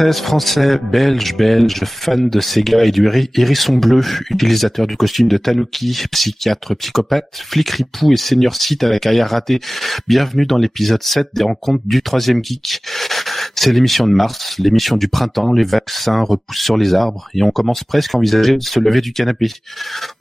Français, belge, belge, fan de Sega et du héri- hérisson bleu, utilisateur du costume de Tanuki, psychiatre, psychopathe, flic ripou et senior site à la carrière ratée. Bienvenue dans l'épisode 7 des rencontres du troisième geek. C'est l'émission de mars, l'émission du printemps, les vaccins repoussent sur les arbres et on commence presque à envisager de se lever du canapé.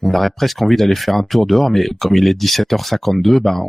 On aurait presque envie d'aller faire un tour dehors, mais comme il est 17h52, ben,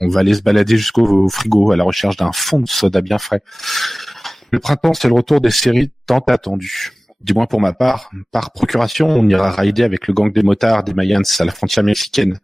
on va aller se balader jusqu'au frigo à la recherche d'un fond de soda bien frais. Le printemps, c'est le retour des séries tant attendues. Du moins pour ma part, par procuration, on ira rider avec le gang des motards des Mayans à la frontière mexicaine.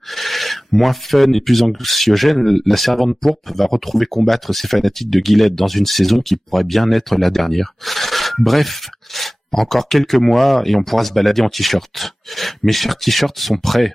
Moins fun et plus anxiogène, la servante pourpre va retrouver combattre ses fanatiques de Gillette dans une saison qui pourrait bien être la dernière. Bref, encore quelques mois et on pourra se balader en t-shirt. Mes chers t-shirts sont prêts.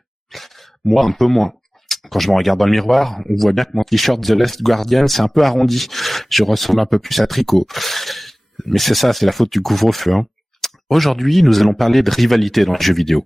Moi, un peu moins. Quand je me regarde dans le miroir, on voit bien que mon t-shirt The Last Guardian, c'est un peu arrondi. Je ressemble un peu plus à Tricot. Mais c'est ça, c'est la faute du couvre-feu. Hein. Aujourd'hui, nous allons parler de rivalité dans les jeux vidéo.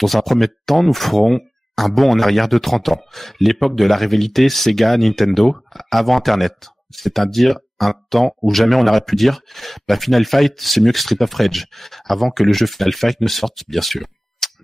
Dans un premier temps, nous ferons un bond en arrière de 30 ans. L'époque de la rivalité Sega-Nintendo avant Internet. C'est-à-dire un temps où jamais on aurait pu dire bah, Final Fight, c'est mieux que Street of Rage. Avant que le jeu Final Fight ne sorte, bien sûr.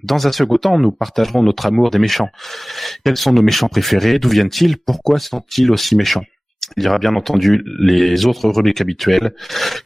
Dans un second temps, nous partagerons notre amour des méchants. Quels sont nos méchants préférés? D'où viennent-ils? Pourquoi sont-ils aussi méchants? Il y aura bien entendu les autres rubriques habituelles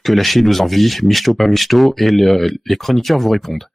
que la Chine nous envie, Michto pas Michto, et le- les chroniqueurs vous répondent.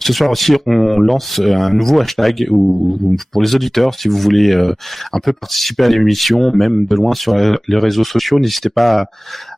Ce soir aussi, on lance un nouveau hashtag pour les auditeurs, si vous voulez euh, un peu participer à l'émission, même de loin sur les réseaux sociaux, n'hésitez pas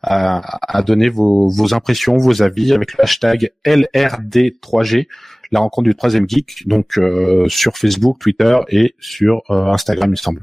à, à- à donner vos, vos impressions, vos avis avec le hashtag LRD3G la rencontre du troisième geek, donc euh, sur Facebook, Twitter et sur euh, Instagram, il me semble.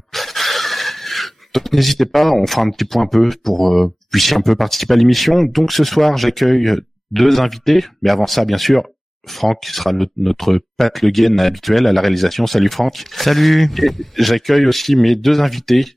Donc n'hésitez pas, on fera un petit point un peu pour euh, que vous puissiez un peu participer à l'émission. Donc ce soir, j'accueille deux invités, mais avant ça, bien sûr, Franck sera le- notre Pat Le Guen habituel à la réalisation. Salut Franck. Salut. J'accueille aussi mes deux invités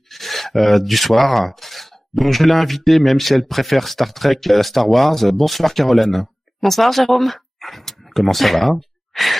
euh, du soir. Donc je l'ai invitée, même si elle préfère Star Trek à Star Wars. Bonsoir Caroline. Bonsoir Jérôme, Comment ça va?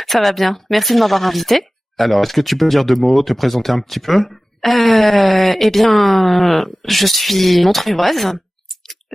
Ça va bien. Merci de m'avoir invité. Alors, est-ce que tu peux dire deux mots, te présenter un petit peu? Euh, eh bien, je suis montreuilloise.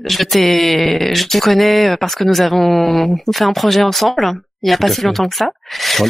Je t'ai, je te connais parce que nous avons fait un projet ensemble il n'y a Tout pas si fait. longtemps que ça,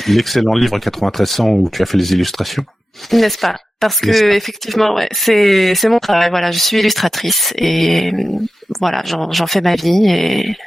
L'excellent livre 9300 où tu as fait les illustrations. n'est-ce pas? Parce que pas? effectivement, ouais, c'est c'est mon travail. Voilà, je suis illustratrice et euh, voilà, j'en fais ma vie et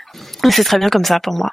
c'est très bien comme ça pour moi.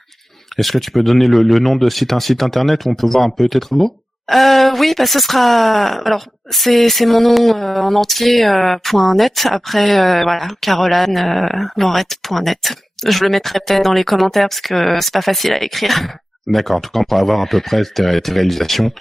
Est-ce que tu peux donner le, le nom de site, un site internet où on peut voir un peu tes travaux Euh, oui, bah ce sera. Alors c'est c'est mon nom euh, en entier euh, point .net. Après euh, voilà, Caroline euh, Vanrette.net. Je le mettrai peut-être dans les commentaires parce que c'est pas facile à écrire. D'accord, en tout cas, on pourra avoir à peu près tes, tes réalisations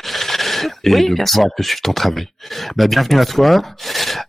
et Oui, de bien pouvoir un peu suivre ton travail. Bah, bienvenue à toi.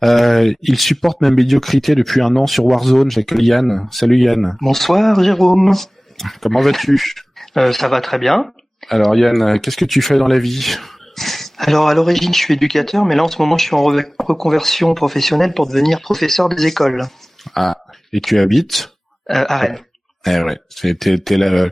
Euh, il supporte ma médiocrité depuis un an sur Warzone. J'accueille Yann. Salut Yann. Bonsoir Jérôme. Comment vas-tu? Euh, ça va très bien. Alors Yann, qu'est-ce que tu fais dans la vie? Alors à l'origine je suis éducateur, mais là en ce moment je suis en re- reconversion professionnelle pour devenir professeur des écoles. Ah, et tu habites? Euh, à Rennes. Eh ouais, c'était t'es la,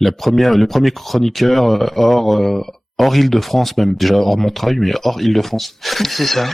la première, le premier chroniqueur euh, hors euh, hors Île-de-France même déjà hors Montreuil, mais hors Île-de-France. C'est ça.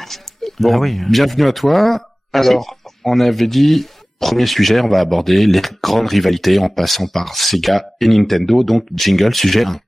Bon, Ah oui. bienvenue à toi. Merci. Alors, on avait dit premier sujet, on va aborder les grandes rivalités en passant par Sega et Nintendo. Donc jingle sujet 1.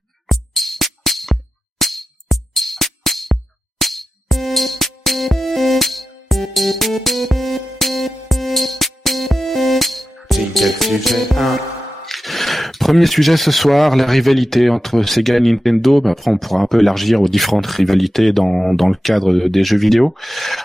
Premier sujet ce soir, la rivalité entre Sega et Nintendo. Mais après, on pourra un peu élargir aux différentes rivalités dans, dans le cadre des jeux vidéo.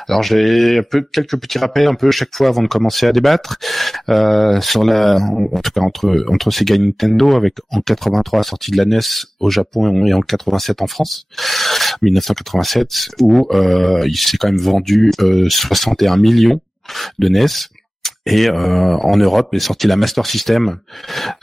Alors, j'ai peu quelques petits rappels un peu chaque fois avant de commencer à débattre euh, sur la, en tout cas entre entre Sega et Nintendo, avec en 83 sortie de la NES au Japon et en 87 en France, 1987, où euh, il s'est quand même vendu euh, 61 millions de NES Et euh, en Europe est sorti la Master System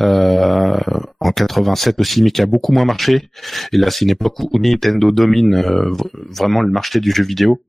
euh, en 87 aussi, mais qui a beaucoup moins marché. Et là, c'est une époque où Nintendo domine euh, vraiment le marché du jeu vidéo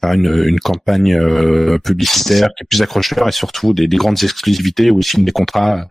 par une, une campagne euh, publicitaire qui est plus accrocheur et surtout des, des grandes exclusivités où ils signent des contrats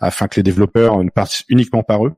afin que les développeurs ne partent uniquement par eux.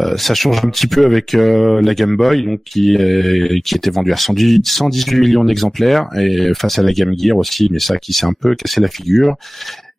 Euh, ça change un petit peu avec euh, la Game Boy, donc qui est, qui était vendue à 118, 118 millions d'exemplaires, et face à la Game Gear aussi, mais ça qui s'est un peu cassé la figure.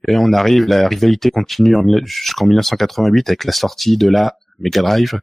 Et on arrive, la rivalité continue jusqu'en 1988 avec la sortie de la Mega Drive,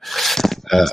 euh,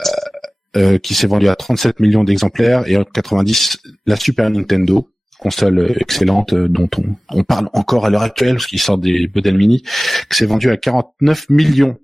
euh, qui s'est vendue à 37 millions d'exemplaires, et en 90 la Super Nintendo, console excellente dont on, parle encore à l'heure actuelle, parce qu'il sort des modèles mini, qui s'est vendue à 49 millions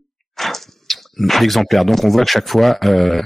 d'exemplaires. Donc on voit que chaque fois, euh,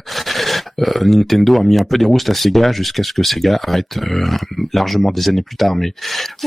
euh, Nintendo a mis un peu des roustes à Sega jusqu'à ce que Sega arrête euh, largement des années plus tard. Mais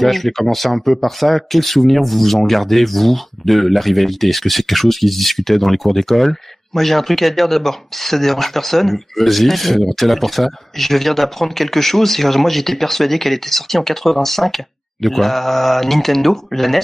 là, je vais commencer un peu par ça. Quel souvenir vous en gardez, vous, de la rivalité? Est-ce que c'est quelque chose qui se discutait dans les cours d'école? Moi, j'ai un truc à dire d'abord, si ça dérange personne. Vas-y, t'es là pour ça Je viens d'apprendre quelque chose. Moi, j'étais persuadé qu'elle était sortie en 85. De quoi? La Nintendo, la NES.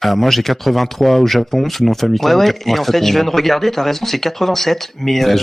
Ah, moi j'ai 83 au Japon sous nom Famicom. Ouais, ouais, et en fait, je viens de regarder, t'as raison, c'est 87, mais euh,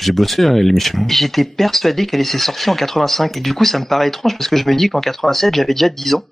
j'ai bossé hein, l'émission. J'étais persuadé qu'elle était sortie en 85, et du coup, ça me paraît étrange parce que je me dis qu'en 87, j'avais déjà 10 ans,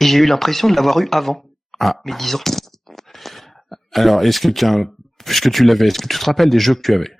et j'ai eu l'impression de l'avoir eu avant ah. mes 10 ans. Alors, est-ce que tu as, puisque tu l'avais, est-ce que tu te rappelles des jeux que tu avais?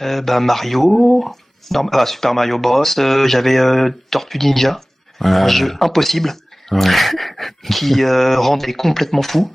Euh, Bah Mario, non, ah, Super Mario Bros. Euh, j'avais euh, Tortue Ninja, ah. un jeu impossible ouais. qui euh, rendait complètement fou.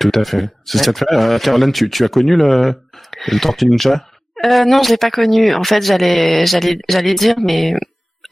Tout à fait. C'est ça fait. Euh, Caroline, tu, tu as connu le, le Tortue Ninja? Euh, Non, je l'ai pas connu. En fait, j'allais j'allais j'allais dire, mais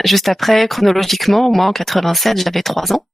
juste après, chronologiquement, moi en 87, j'avais trois ans.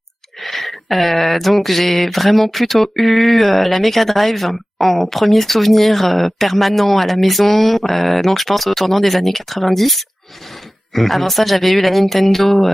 Euh, donc j'ai vraiment plutôt eu euh, la Mega Drive en premier souvenir euh, permanent à la maison. donc je pense au tournant des années 90. Mhm. Avant ça, j'avais eu la Nintendo,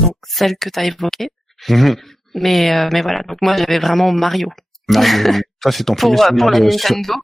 donc celle que tu as évoquée. Mhm. Mais euh, mais voilà, donc moi j'avais vraiment Mario. Mario, ça c'est ton pour, premier pour la de... Nintendo.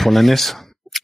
Pour la NES.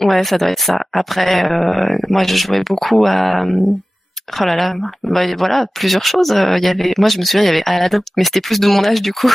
Ouais, ça doit être ça. Après, euh, moi je jouais beaucoup à oh là là, bah, voilà, plusieurs choses. Il y avait, moi je me souviens, il y avait Aladdin, mais c'était plus de mon âge du coup.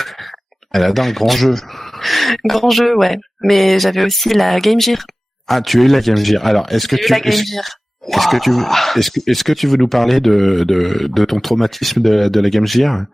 Aladdin, grand jeu. grand jeu, ouais. Mais j'avais aussi la Game Gear. Ah, tu as eu la Game Gear. Alors, est-ce que tu eu la Game Gear. Est-ce que tu est-ce que est-ce que tu veux nous parler de de, de ton traumatisme de, de la Game Gear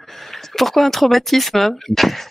Pourquoi un traumatisme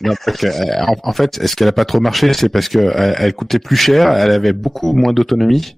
Non, parce que euh, en, en fait, est-ce qu'elle a pas trop marché? C'est parce que elle, elle coûtait plus cher, elle avait beaucoup moins d'autonomie.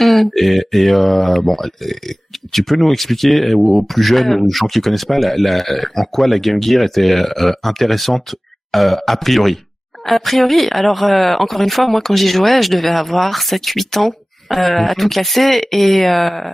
Hmm. Et, et euh, bon, euh, tu peux nous expliquer aux aux plus jeunes, Euh. aux gens qui connaissent pas, la, la- en quoi la Game Gear était euh, intéressante euh, a priori? A priori, alors euh, encore une fois, moi quand j'y jouais, je devais avoir 7-8 ans euh, à Mhm. tout casser et euh,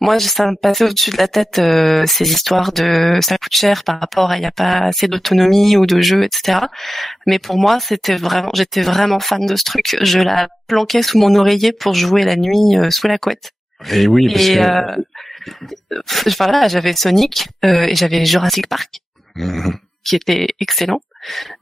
moi ça me passait au-dessus de la tête euh, ces histoires de ça coûte cher par rapport à il n'y a pas assez d'autonomie ou de jeu, etc. Mais pour moi, c'était vraiment, j'étais vraiment fan de ce truc. Je la planquais sous mon oreiller pour jouer la nuit euh, sous la couette. Et oui, parce Et que euh, voilà, j'avais Sonic euh, et j'avais Jurassic Park Mhm. qui était excellent.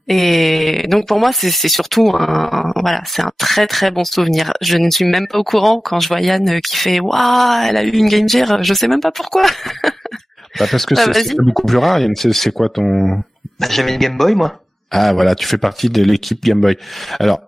Et donc pour moi, c'est surtout un, un- voilà, c'est un très très bon souvenir. Je ne suis même pas au courant quand je vois Yann euh, qui fait waouh, elle a eu une Game Gear. Je sais même pas pourquoi. Bah, parce que Ah, c'est beaucoup plus rare. Yann. C'est quoi ton Bah, j'avais une Game Boy, moi. Ah voilà, tu fais partie de l'équipe Game Boy. Alors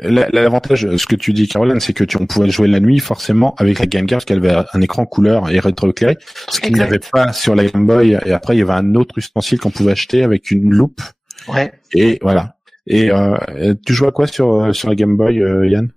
la- l'avantage, ce que tu dis, Caroline, c'est que tu on pouvait jouer la nuit forcément avec la Game Gear parce qu'elle avait un écran couleur et rétroéclairé, ce qu'il n'y avait pas sur la Game Boy. Et après, il y avait un autre ustensile qu'on pouvait acheter avec une loupe. Ouais. Et voilà. Et euh, tu joues à quoi sur sur la Game Boy, euh, Yann?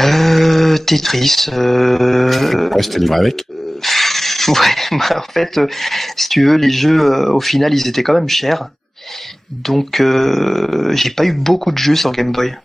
Euh, Tetris. Euh... Ouais, c'était livré avec. euh, Ouais, bah, en fait, euh, si tu veux, les jeux, euh, au final, ils étaient quand même chers. Donc, euh, j'ai pas eu beaucoup de jeux sur Game Boy.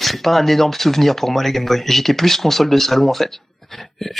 C'est pas un énorme souvenir pour moi, la Game Boy. J'étais plus console de salon, en fait.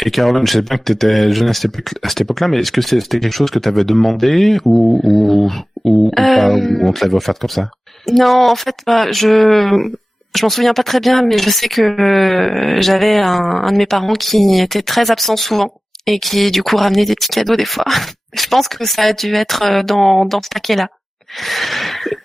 Et Caroline, je sais bien que tu étais jeune à cette époque-là, mais est-ce que c'était quelque chose que tu avais demandé ou ou ou, ou pas, Euh, ou on te l'avait offert comme ça? Non, en fait, bah, je je m'en souviens pas très bien, mais je sais que euh, j'avais un, un de mes parents qui était très absent souvent et qui du coup ramenait des petits cadeaux des fois. je pense que ça a dû être euh, dans dans ce paquet-là.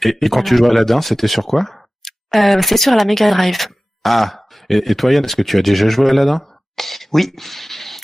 Et, et quand tu jouais à Aladdin, c'était sur quoi? C'est sur la Mega Drive. Ah. Et, et toi, Yann, est-ce que tu as déjà joué à Aladdin? Oui.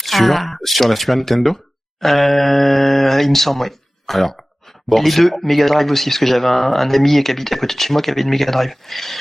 Sur Ah. sur la Super Nintendo? Euh, il me semble, oui. Alors, Bon, les deux, Mega Drive aussi, parce que j'avais un, un ami qui habitait à côté de chez moi qui avait une Mega Drive.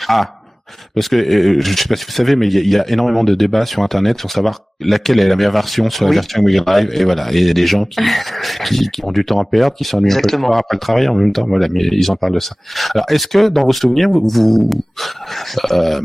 Ah, parce que euh, je sais pas si vous savez, mais il y, a- il y a énormément de débats sur Internet sur savoir laquelle est la meilleure version sur la Oui. version Mega Drive. Et voilà, et il y a des gens qui, qui, qui ont du temps à perdre, qui s'ennuient un peu le Exactement. soir après le travail en même temps. Voilà, mais ils en parlent de ça. Alors, est-ce que dans vos souvenirs, vous vous, euh,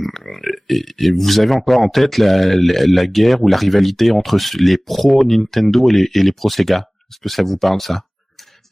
et- et vous avez encore en tête la, la, la guerre ou la rivalité entre les pros Nintendo et les, et les pros Sega? Est-ce que ça vous parle ça?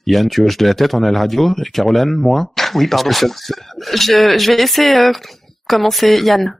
Yann, tu hoches de la tête, on a la radio. Et Caroline, moi? Oui, pardon. ça- Je, je vais laisser euh, commencer Yann.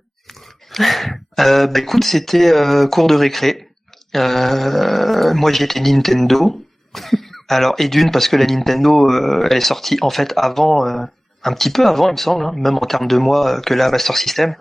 Euh, bah écoute, c'était euh, cours de récré. Euh, moi j'étais Nintendo. Alors et d'une parce que la Nintendo euh, elle est sortie en fait avant, euh, un petit peu avant il me semble, hein, même en termes de mois euh, que la Master System.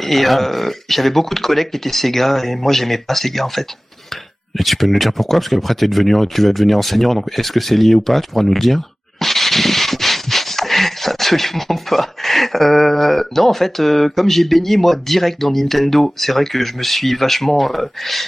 Et Ah. euh, j'avais beaucoup de collègues qui étaient Sega et moi j'aimais pas Sega en fait. Et tu peux nous dire pourquoi? Parce qu'après, devenu, tu vas devenir enseignant. Donc, est-ce que c'est lié ou pas? Tu pourras nous le dire? Absolument pas. Euh, non, en fait, euh, comme j'ai baigné moi direct dans Nintendo, c'est vrai que je me suis vachement, euh,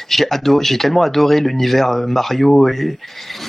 j'ai tellement adoré l'univers euh, Mario et,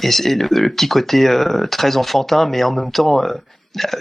le, petit côté très enfantin, mais en même temps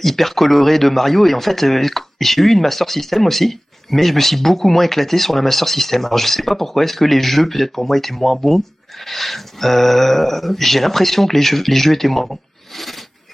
hyper coloré de Mario. Et en fait, j'ai eu une Master System aussi, mais je me suis beaucoup moins éclaté sur la Master System. Alors je sais pas pourquoi. Est-ce que les jeux peut-être pour moi étaient moins bons? J'ai l'impression que les jeux étaient moins bons.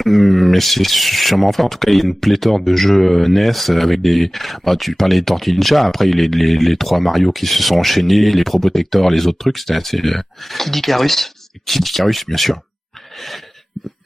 Hum, Mais c'est sûrement pas. En tout cas, il y a une pléthore de jeux euh, NES avec des. Bah, tu parlais de Tortue Ninja. Après, les, les, les trois Mario qui se sont enchaînés, les Pro Protector, les autres trucs. C'était assez. euh, Qui dit Carus Kid Icarus, bien sûr.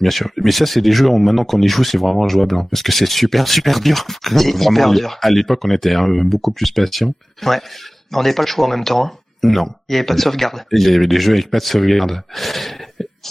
Bien sûr. Mais ça, c'est des jeux, maintenant qu'on y joue, c'est vraiment jouable. hein, parce que c'est super, super dur. C'est hyper dur. À l'époque, on était hein, beaucoup plus patient. On n'avait pas le choix en même temps. Hein. Non. Il n'y avait pas de sauvegarde. Il y avait des jeux avec pas de sauvegarde.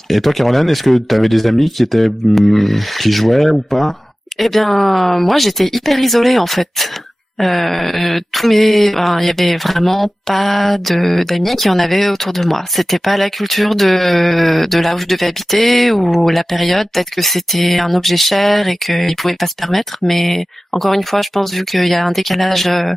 Et toi, Caroline, est-ce que tu avais des amis qui étaient hum, qui jouaient ou pas? Eh bien, moi, j'étais hyper isolée en fait. Euh, tous mes, il y avait vraiment pas de d'amis qui en avaient autour de moi. C'était pas la culture de de là où je devais habiter ou la période. Peut-être que c'était un objet cher et qu'ils pouvaient pas se permettre. Mais encore une fois, je pense vu qu'il y a un décalage euh,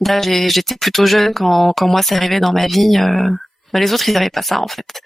d'âge j'étais plutôt jeune quand quand moi c'est arrivé dans ma vie. euh, bah, les autres, ils n'avaient pas ça en fait.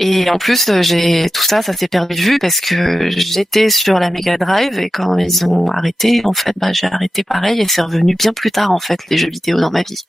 Et en plus, euh, j'ai tout ça, ça s'est perdu de vue parce que j'étais sur la Mega Drive et quand ils ont arrêté, en fait, bah, j'ai arrêté pareil et c'est revenu bien plus tard en fait les jeux vidéo dans ma vie.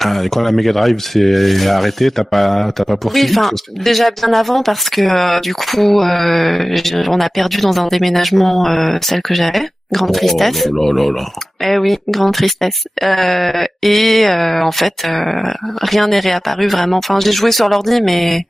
ah, et Quand la Mega Drive s'est arrêtée, t'as pas t'as pas Oui, poursuivi enfin, parce que- déjà bien avant parce que euh, du coup, euh, on a perdu dans un déménagement euh, celle que j'avais. Grande tristesse. Oh là là là là. Eh oui, grande tristesse. Euh, et euh, en fait, euh, rien n'est réapparu vraiment. Enfin, j'ai joué sur l'ordi, mais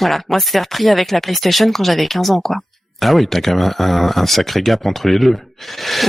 voilà, moi c'est repris avec la PlayStation quand j'avais 15 ans, quoi. Ah oui, t'as quand même un, sacré gap entre les deux.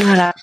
Voilà.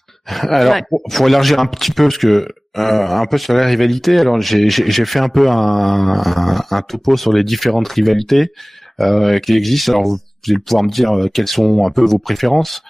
Alors, Ouais. pour, pour élargir un petit peu, parce que euh, un peu sur la rivalité, alors j'ai fait un peu un, un, un topo sur les différentes rivalités euh, qui existent. Alors, vous allez pouvoir me dire euh, quelles sont un peu vos préférences,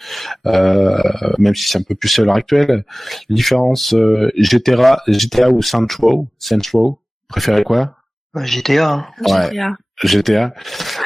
euh, même si c'est un peu plus à l'heure actuelle. Les différences euh, GTA, GTA ou Saints Row, préférez quoi? Euh, GTA. hein. Ouais. GTA. GTA.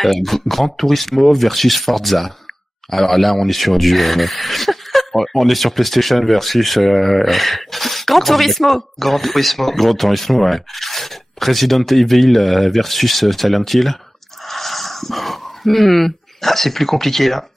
Euh, Gr- Gran Turismo versus Forza. Alors là, on est sur du, euh, on est sur PlayStation versus euh, Gran Turismo. Grand Turismo. Gran Turismo, ouais. Resident Evil versus Silent Hill. Hmm. Ah, c'est plus compliqué là.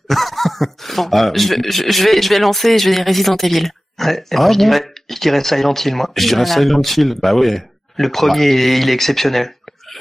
Bon, Ah, je, vais- je, je vais, je vais lancer, je vais dire Resident Evil. Ouais, Ah je, bon dirais, je dirais Silent Hill, moi. Je dirais Voilà. Silent Hill. Bah oui, Le premier, il est exceptionnel.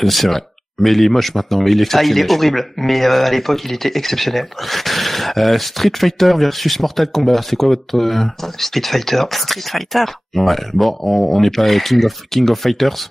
c'est vrai. Mais il est moche maintenant. mais Il est Ah, il est horrible, mais euh, à l'époque, il était exceptionnel. Euh, Street Fighter versus Mortal Kombat. C'est quoi votre euh, Street Fighter. Street Fighter. Ouais. Bon, on on n'est pas King of King of Fighters.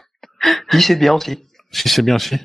Oui, c'est bien aussi. Si c'est bien aussi.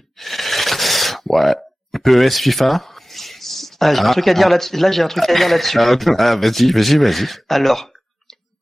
Ouais. PES FIFA. Ah, j'ai Ah, un truc à dire là-dessus. Là, j'ai un truc à dire là-dessus. Ah, ah, vas-y, vas-y, vas-y. Alors,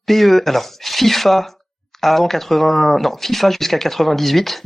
PE, alors FIFA avant 80, non FIFA jusqu'à 98.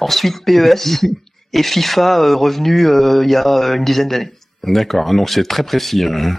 Ensuite PES et FIFA euh, revenu euh, il y a euh, une dizaine d'années D'accord. Donc c'est très précis. hein.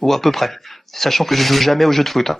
ou à peu près. Sachant que je joue jamais aux jeux de foot. hein.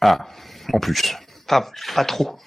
Ah, en plus. Enfin, pas trop.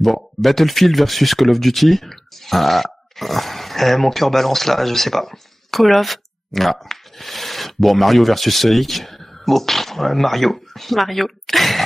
Bon, Battlefield versus Call of Duty. Ah, Euh, mon cœur balance là, je sais pas. Call of. ah. Bon, Mario versus Sonic. Bon, pff, euh, Mario. Mario.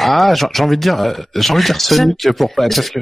Ah, j'ai envie de dire, euh, j'ai envie de dire Sonic pour pas parce que.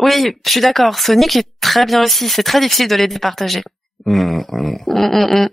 Oui, je suis d'accord. Sonic est très bien aussi. C'est très difficile de les départager. Hum, hum, hum.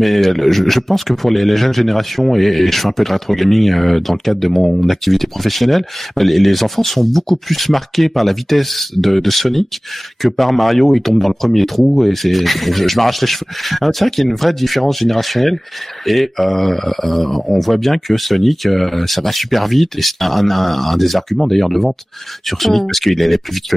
Mais euh, je, je pense que pour les, les jeunes générations, et, et je fais un peu de rétro gaming euh, dans le cadre de mon activité professionnelle, bah, les, les enfants sont beaucoup plus marqués par la vitesse de, de Sonic que par Mario. Il tombe dans le premier trou et c'est, je, je m'arrache les cheveux. Hein, c'est vrai qu'il y a une vraie différence générationnelle et euh, euh, on voit bien que Sonic, euh, ça va super vite et c'est un, un, un des arguments d'ailleurs de vente sur Sonic Mm. parce qu'il allait plus vite que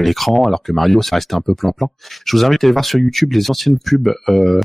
l'écran, alors que Mario, ça restait un peu plan-plan. Je vous invite à aller voir sur YouTube les anciennes pubs euh,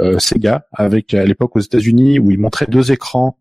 euh, Sega avec à l'époque aux États-Unis où ils montraient deux écrans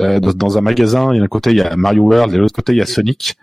euh, dans, dans un magasin. Et d'un côté il y a Mario World et de l'autre côté il y a Sonic.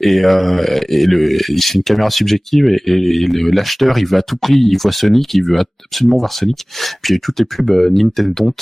Et, euh, et le, c'est une caméra subjective et, et le- l'acheteur il veut à tout prix, il voit Sonic, il veut absolument voir Sonic. Puis il y a eu toutes les pubs euh, Nintendo.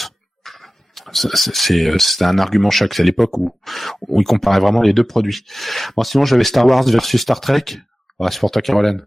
C'est- C'est c'est un argument chaque. C'est à l'époque où, où ils comparaient vraiment les deux produits. Bon, sinon j'avais Star Wars versus Star Trek. Ouais, c'est pour toi, Caroline.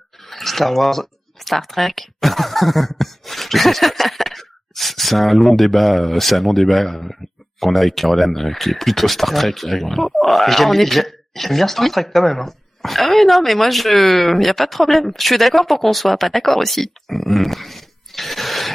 Star Wars. Star Trek. C'est un long débat. euh, C'est un long débat euh, qu'on a avec Caroline, euh, qui est plutôt Star Trek. Et J'aime est bien Star Trek quand même. hein. Ah oui, non, mais moi, je, y a pas de problème. Je suis d'accord pour qu'on soit pas d'accord aussi. Mm.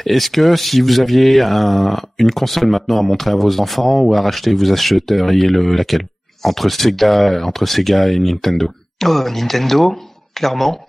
Est-ce que si vous aviez un, une console maintenant à montrer à vos enfants ou à racheter, vous achèteriez le, laquelle? Entre Sega, entre Sega et Nintendo Oh, Nintendo, clairement.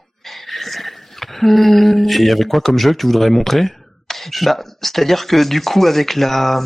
Et il y avait quoi comme jeu que tu voudrais montrer? Bah, c'est-à-dire que du coup, avec la,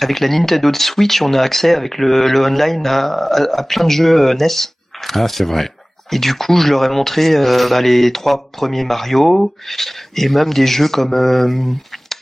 avec la Nintendo Switch, on a accès avec le, le online à, à, à plein de jeux euh, NES. Ah, c'est vrai. Et du coup, je leur ai montré euh, bah, les trois premiers Mario et même des jeux comme euh,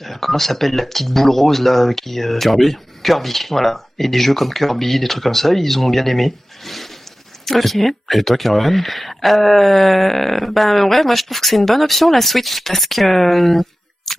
euh, comment s'appelle la petite boule rose là qui euh, Kirby Kirby, voilà. Et des jeux comme Kirby, des trucs comme ça, ils ont bien aimé. Ok. Et toi, Caroline? Euh, ben ouais, moi je trouve que c'est une bonne option la Switch parce que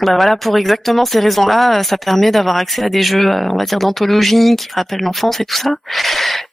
ben voilà pour exactement ces raisons-là, ça permet d'avoir accès à des jeux, euh, on va dire d'anthologie qui rappellent l'enfance et tout ça.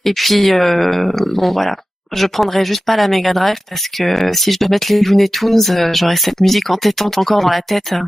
Et puis euh, bon voilà, je prendrai juste pas la Mega Drive parce que si je dois mettre les Looney Tunes, euh, j'aurai cette musique entêtante encore dans la tête euh,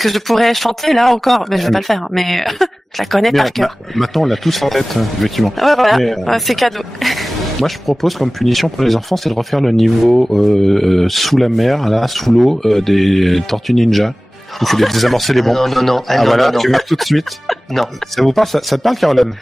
que je pourrais chanter là encore, mais je vais pas le faire. Mais euh, je la connais Mais, par cœur. ma- Maintenant, on l'a tous en tête, hein, effectivement. Ouais voilà, Mais, euh, c'est cadeau. Moi, je propose comme punition pour les enfants, c'est de refaire le niveau euh, euh, sous la mer, là, sous l'eau, euh, des Tortues Ninja. Il faut désamorcer les Ah bombes. Non, non, non, ah, Ah, non, voilà, non, non, tu vois tout de suite. non. Ça vous parle, ça, ça te parle, Caroline?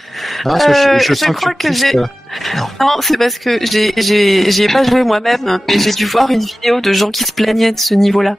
Hein, que Euh, je sens crois que kiffes, j'ai- euh, Non, c'est parce que j'ai j'ai j'y ai pas joué moi-même, mais j'ai dû voir une vidéo de gens qui se plaignaient de ce niveau-là.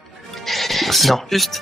Non, Juste.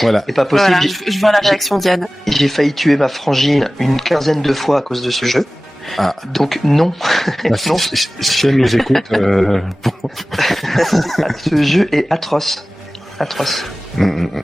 Voilà. c'est pas possible. Voilà, je, je vois la réaction d'Yann. J'ai failli tuer ma frangine une quinzaine de fois à cause de ce jeu. Ah. Donc non, Bah, si, non, si- si elle nous écoute, euh, ce jeu est atroce. Atroce. Mm, mm, mm.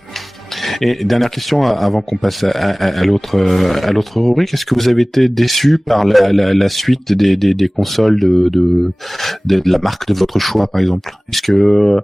Et dernière question avant qu'on passe à, à- à l'autre euh, à l'autre rubrique, est-ce que vous avez été déçu par la, la, la suite des, des, des consoles de, de, de, la marque de votre choix, par exemple? Est-ce que euh,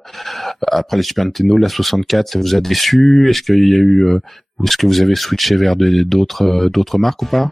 après les Super Nintendo, la 64, ça vous a déçu? Est-ce qu'il y a eu euh, ou est-ce que vous avez switché vers d'autres d'autres marques ou pas?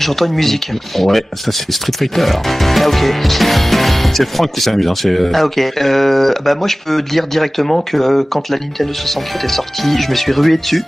J'entends une musique. Ouais, ça c'est Street Fighter. Ah ok. C'est Franck qui s'amuse. Hein, euh, Ah ok. Euh, bah moi je peux dire directement que euh, quand la Nintendo 64 est sortie, je me suis rué dessus.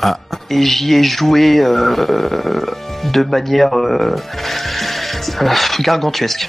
Ah. Et j'y ai joué euh, de manière gargantuesque.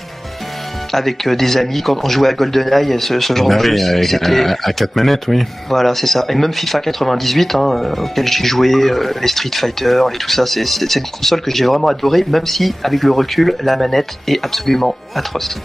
Avec des amis quand on jouait à GoldenEye, ce, ce genre bah de jeu, oui, avec- c'était à, à quatre manettes, oui. voilà, c'est ça. Et même FIFA 98, hein, auquel j'ai joué, les Street Fighter et tout ça, c'est- c'est c'est une console que j'ai vraiment adorée, même si avec le recul, la manette est absolument atroce.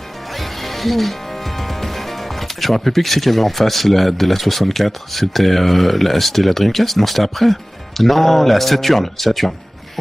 Je me rappelle plus qui c'est qu'il y avait en face la, de la 64. C'était euh, la, c'était la Dreamcast? Non, c'était après Non, Euh, la Saturn. Saturn.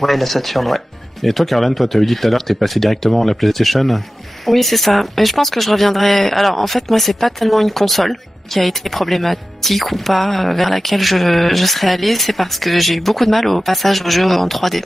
Ouais, la Saturn, ouais. Et toi, Caroline, toi, tu avais dit tout à l'heure que t'es passé directement à la PlayStation? Oui, c'est ça. Et je pense que je reviendrai. Alors, en fait, moi, c'est pas tellement une console qui a été problématique ou pas euh, vers laquelle je, je serais allée. C'est parce que j'ai eu beaucoup de mal au passage au jeu en 3D.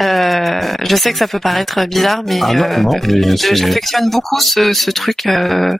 Euh, je sais que ça peut paraître bizarre, mais Ah non, euh, non, mais j'affectionne beaucoup ce, ce truc euh,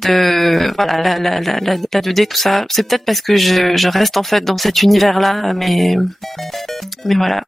de voilà la, la, la, la, la 2D tout ça. C'est peut-être parce que je, je reste en fait dans cet univers-là, mais mais voilà.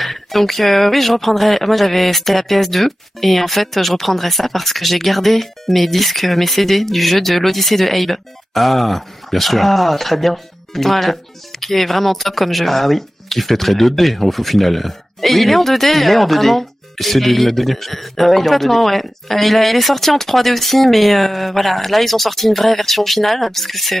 Donc euh, oui, je reprendrai. Moi, j'avais c'était la PS2 et en fait, je reprendrai ça parce que j'ai gardé mes disques, mes CD du jeu de l'Odyssée de Abe, Ah, bien sûr. Ah, très bien. Il est Voilà. très- qui est vraiment top comme jeu. Ah oui. Qui fait très 2D au, au final. et oui, il est en 2D. il est euh, en 2D. vraiment. C'est de la dernière. Ah ouais, il est en Complètement, ouais. Euh, Il, a- il est sorti en 3D aussi, mais euh, voilà, là ils ont sorti une vraie version finale parce que c'est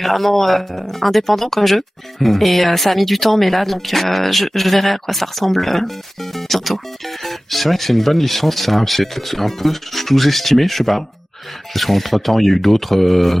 vraiment euh, indépendant comme jeu Hmm. et euh, ça a mis du temps, mais là donc euh, je, je verrai à quoi ça ressemble euh, bientôt. C'est vrai que c'est une bonne licence, ça. C'est peut-être un peu sous-estimé, je sais pas. Parce qu'entre temps, il y a eu d'autres. Euh,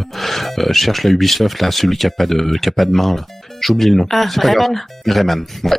euh, cherche la Ubisoft là, celui qui a pas de qui a pas de main. là. J'oublie le nom. Ah. Rayman. Rayman. Ouais.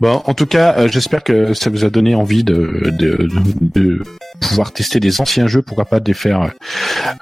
Bon, en tout cas, euh, j'espère que ça vous a donné envie de, de, de pouvoir tester des anciens jeux, pourquoi pas de les faire,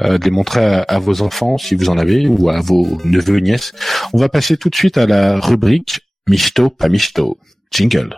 euh, de les montrer à, à vos enfants si vous en avez ou à vos neveux et nièces. On va passer tout de suite à la rubrique Michto, pas Michto. Jingle.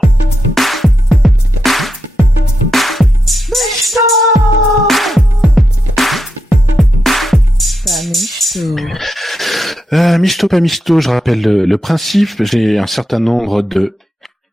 Euh, Michto, pas Michto, je rappelle le, le principe. J'ai un certain nombre de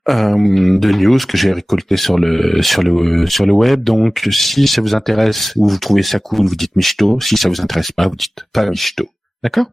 euh, de news que j'ai récolté sur le sur le sur le web. Donc, si ça vous intéresse ou vous trouvez ça cool, vous dites Michto. Si ça vous intéresse pas, vous dites pas Michto. D'accord?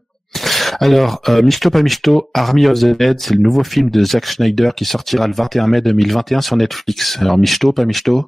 Alors, euh, Michto, pas Michto, Army of the Dead, c'est le nouveau film de Zack Snyder qui sortira le 21 mai 2021 sur Netflix. Alors, Michto, pas Michto.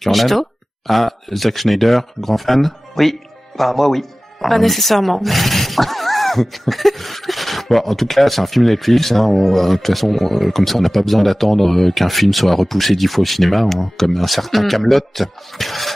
Caroline Michto Ah, Zack Snyder, grand fan? Oui. Bah, moi, oui. Pas nécessairement. Bon, en tout cas, c'est un film Netflix. Hein, on- euh, de toute façon, euh, comme ça, on n'a pas besoin d'attendre euh, qu'un film soit repoussé dix fois au cinéma, hein, comme un certain Mm. Camelot.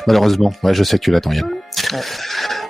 Malheureusement, ouais, je sais que tu l'attends, Yann. Ouais.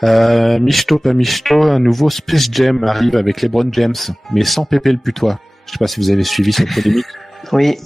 Euh, Michto, pas Michto, un nouveau Space Jam arrive avec LeBron James, mais sans Pépé le putois. Je sais pas si vous avez suivi cette polémique. Oui.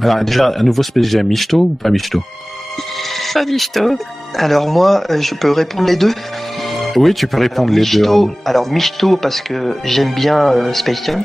Alors, déjà, un nouveau Space Jam, Michto ou pas Michto? Pas Michto. Alors, moi, euh, je peux répondre les deux Oui, tu peux répondre les deux. Alors Michto parce que j'aime bien euh, Space Jam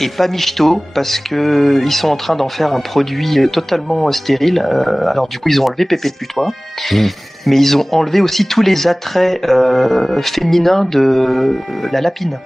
et pas Michto parce que ils sont en train d'en faire un produit euh, totalement stérile. Euh, alors du coup ils ont enlevé Pépé de Putois, Mm. mais ils ont enlevé aussi tous les attraits euh, féminins de la lapine.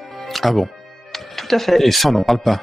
Ah bon Tout à fait. Et ça, on n'en parle pas.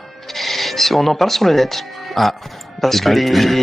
Si On en parle sur le net. Ah, Parce Eh que ben,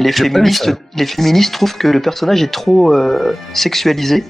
les, féministes, ça. les féministes trouvent que le personnage est trop euh, sexualisé,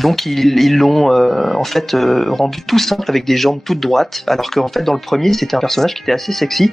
donc ils l'ont euh, en fait euh, rendu tout simple avec des jambes toutes droites, alors qu'en fait dans le premier c'était un personnage qui était assez sexy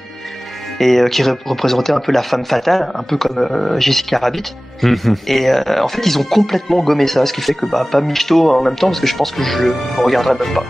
et qui rep- représentait un peu la femme fatale, un peu comme Jessica Rabbit. Mhm. Et en fait ils ont complètement gommé ça, ce qui fait que bah pas michto en même temps parce que je pense que je ne regarderai même pas.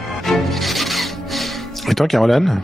Et toi, Caroline?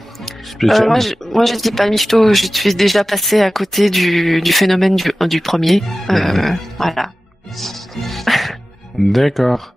Euh, moi, je, moi, je dis pas Michto. Je suis déjà passé à côté du, du phénomène du, du premier. Euh, Mhm. Voilà. D'accord.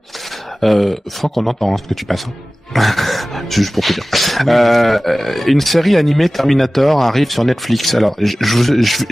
Euh, Franck, on entend hein, ce que tu passes. hein. Juste pour te dire. Euh, euh, une série animée Terminator arrive sur Netflix. Alors, je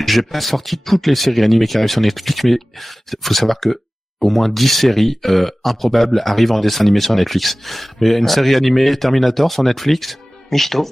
j'ai pas sorti toutes les séries animées qui arrivent sur Netflix, mais faut savoir que au moins 10 séries euh, improbables arrivent en dessin animé sur Netflix. Mais une série animée Terminator sur Netflix. Michto.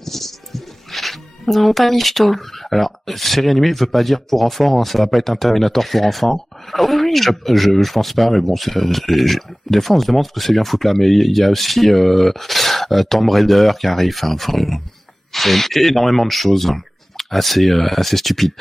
Non, pas Michto. Alors, série animée veut pas dire pour enfants. hein, ça va pas être un Terminator pour enfants. Ah oui, oui. Je, je, je pense pas, mais bon, je- des fois on se demande ce que c'est bien foutre là, mais il y a aussi euh, euh, Tomb Raider qui arrive, enfin, énormément de choses assez euh, assez stupides.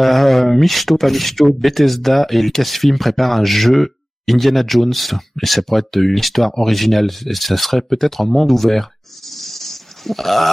Euh, Michto, pas Michto, Bethesda et Lucasfilm préparent un jeu Indiana Jones, et ça pourrait être une histoire originale, et ça serait peut-être en monde ouvert.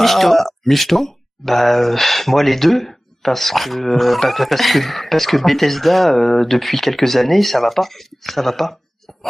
Michto. Michto Bah euh, moi les deux parce que euh, bah, bah, parce que parce que Bethesda euh, depuis quelques années ça va pas ça va pas.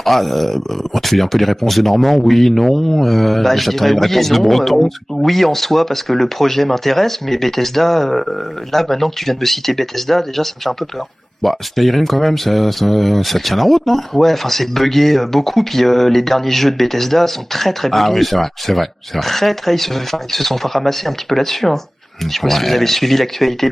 ah, euh, On te fait un peu les réponses des Normands, oui, non. Euh, Bah je J'attends dirais une oui et réponse de non. Breton. euh, oui en soi parce que le projet m'intéresse mais Bethesda euh, là maintenant que tu viens de me citer Bethesda déjà ça me fait un peu peur. Bah, Skyrim quand même, ça, ça, ça tient la route, non? Ouais enfin c'est buggé euh, beaucoup puis euh, les derniers jeux de Bethesda sont très très buggés. Ah oui, c'est vrai, c'est vrai, c'est vrai. très très ils se, ils se sont ramassés un petit peu là-dessus. Hein. Je sais pas si vous avez suivi l'actualité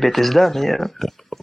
Bethesda mais euh,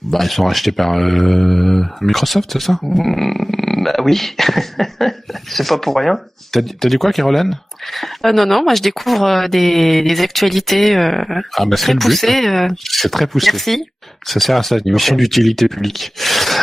Bah, ils sont rachetés par euh, Microsoft, c'est ça? Mm, bah oui c'est pas pour rien. T'as dit, t'as dit quoi, Caroline? Euh, non, non, moi je découvre euh, des, des actualités euh, Ah bah c'est très hein. poussées. euh, C'est très poussé. merci. Ça sert à ça, une mission d'utilité publique.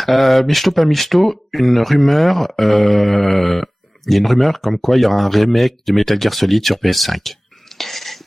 Euh, Michto pas Michto, une rumeur. Euh, il y a une rumeur comme quoi il y aura un remake de Metal Gear Solid sur PS5.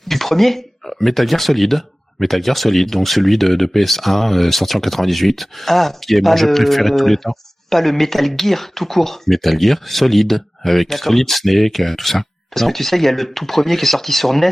Du premier? Metal Gear Solid. Metal Gear Solid, donc celui de, de PS1 euh, sorti en 98, Ah qui est mon Pas jeu le- préféré de tous les temps. pas le Metal Gear tout court. Metal Gear Solid avec. Solid Snake, euh, tout ça. Parce Non. que tu sais, il y a le tout premier qui est sorti sur NES.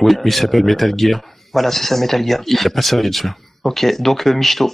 Oui, il s'appelle Metal Gear. Voilà, c'est ça, Metal Gear. Il n'y a pas Solid dessus. Ok, donc euh, Michto.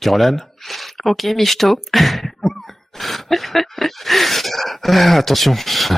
Caroline? Ok, Michto. Ah, attention,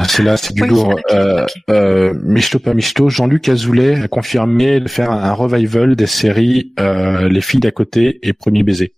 c'est là, c'est du Oui, lourd. ok, Euh, euh, Michto pas Michto, Jean-Luc Azoulay a confirmé de faire un revival des séries euh, Les filles d'à côté et Premier baiser.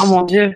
Oh mon dieu.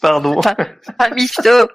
Pardon. Pas Michto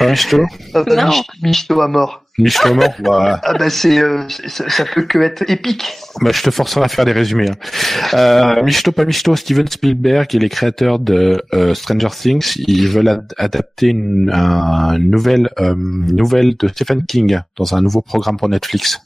Ah, bah, Non. Michto à mort. Michto mort bah, Ah bah c'est, euh, ça, ça peut que être épique. bah, je te forcerai à faire des résumés. Hein. Euh, Michto pas Michto, Steven Spielberg et les créateurs de euh, Stranger Things, ils veulent ad- adapter une, un- une nouvelle euh, nouvelle de Stephen King dans un nouveau programme pour Netflix.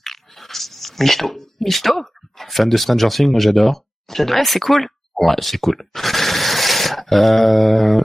Michto. Michto? Fan de Stranger Things, moi j'adore. J'adore. Ouais, c'est cool. Ouais, c'est cool. Euh,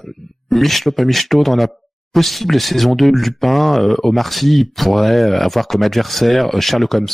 Michto pas Michto, dans la possible saison 2 de Lupin, euh, Omar Sy pourrait avoir comme adversaire euh, Sherlock Holmes.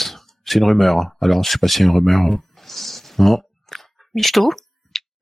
C'est une rumeur. hein. Alors, je sais pas si c'est une rumeur. Non. Michto.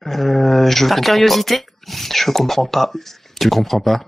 Euh, je Par comprends curiosité. pas. Je comprends pas. Tu comprends pas?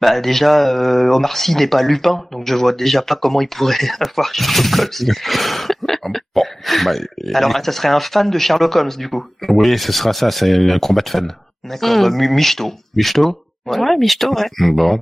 Bah déjà, euh, Omar Sy n'est pas Lupin, donc je vois déjà pas comment il pourrait avoir Sherlock Holmes. Bon. Bah, Alors, ça serait un fan de Sherlock Holmes, du coup. oui, ce sera ça. C'est un combat de fans. D'accord. Mm. Bah, Mi- Michto. Michto? Ouais. Ouais, Michto, ouais. Bon.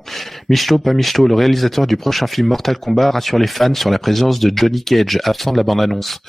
Michto, pas Michto, le réalisateur du prochain film Mortal Kombat rassure les fans sur la présence de Johnny Cage, absent de la bande-annonce.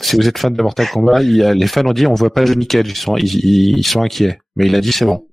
si vous êtes fan de Mortal Kombat, il y a- les fans ont dit on voit pas Johnny Cage, ils sont, ils, ils- ils sont inquiets. Mais il a dit c'est bon.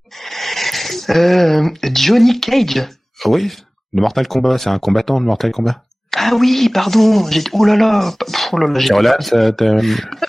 Euh, Johnny Cage. Oui, le Mortal Kombat, c'est un combattant de Mortal Kombat. Ah oui, pardon. J'ai, oh là là. Oh là là. j'ai- ça,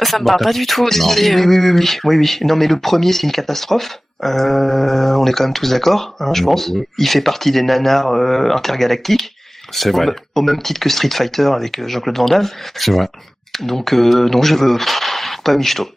Ça me parle pas du tout. Non. désolé. Oui, oui, oui, oui, oui, oui. Non, mais le premier, c'est une catastrophe. Euh, on est quand même tous d'accord, hein, je pense. Oui, Il fait partie des nanars euh, intergalactiques, C'est au, vrai, au même titre que Street Fighter avec euh, Jean-Claude Van Damme. c'est vrai. Donc, euh, donc je veux pas Michto.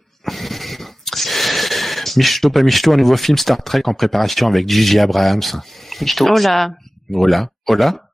Michto, pas Michto, un nouveau film Star Trek en préparation avec Gigi Abrams. Michto. Oh là. Oh là, oh là.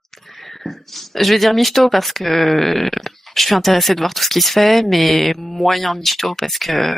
Je vais dire Michto parce que je suis intéressée de voir tout ce qui se fait, mais moyen Michto parce que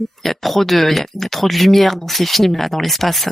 il y a trop de, il y a, il y a trop de lumière dans ces films là, dans l'espace.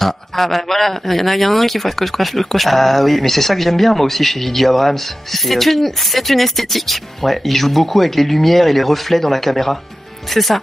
Ah. bah voilà, il y en a, il y en a un qui voit que je, quoi je parle. Ah oui, mais c'est ça que j'aime bien moi aussi chez J.J. Abrams. C'est, euh, une, c'est une esthétique, ouais, il joue beaucoup avec les lumières et les reflets dans la caméra. c'est ça.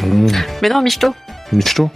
Mmh. Mais non, Michto. Michto.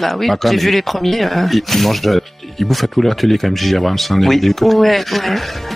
Bah oui, Ah, j'ai vu les premiers. euh. Il, il mange de, il bouffe à tous les ateliers quand même, Gigi Abrams. hein, des- Oui. des. Ouais, ouais.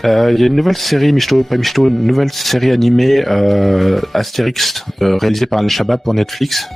Euh, il y a une nouvelle série, Michto, pas Michto, une nouvelle série animée euh, Astérix, euh, réalisée par Al Shabab pour Netflix.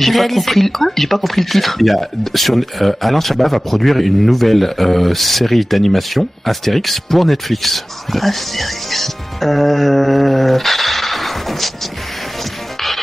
J'ai pas compris, le- quoi j'ai pas compris le titre. Il y a sur euh, Alain Chabat va produire une nouvelle euh, série d'animation Astérix pour Netflix. Astérix. Euh...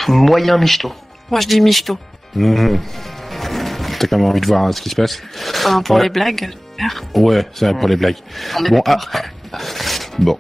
Moyen Michto. Moi je dis Michto. Mhm. T'as quand même envie de voir hein, ce qui se passe Enfin, pour Ouais. les blagues. Ouais, c'est pour les blagues. Bon, ah, ah. bon.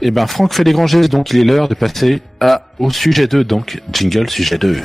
Eh ben, Franck fait des grands gestes, donc il est l'heure de passer à, au sujet 2, donc jingle sujet 2.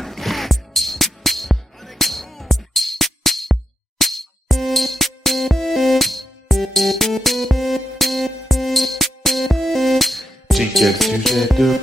Jingle sujet 2.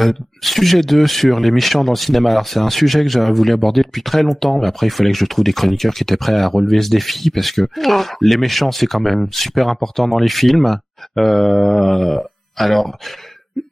Euh, sujet 2 sur les méchants dans le cinéma. Alors c'est un sujet que j'avais voulu aborder depuis très longtemps, mais après il fallait que je trouve des chroniqueurs qui étaient prêts à relever ce défi parce que Oh. les méchants, c'est quand même super important dans les films. Euh, alors,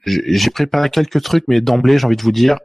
j'ai j'ai préparé quelques trucs, mais d'emblée, j'ai envie de vous dire,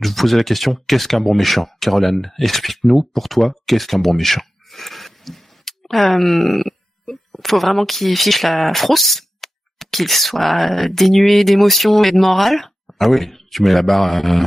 de vous poser la question, qu'est-ce qu'un bon méchant? Caroline, explique-nous, pour toi, qu'est-ce qu'un bon méchant? Euh, faut vraiment qu'il fiche la frousse, qu'il soit dénué d'émotion et de morale. Ah oui, tu mets la barre... euh,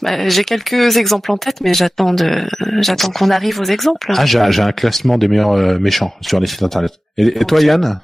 Bah, j'ai quelques exemples en tête, mais j'attends de, j'attends qu'on arrive aux exemples. Ah, j'ai j'ai un classement des meilleurs euh, méchants sur les sites internet. Et, et toi. Yann?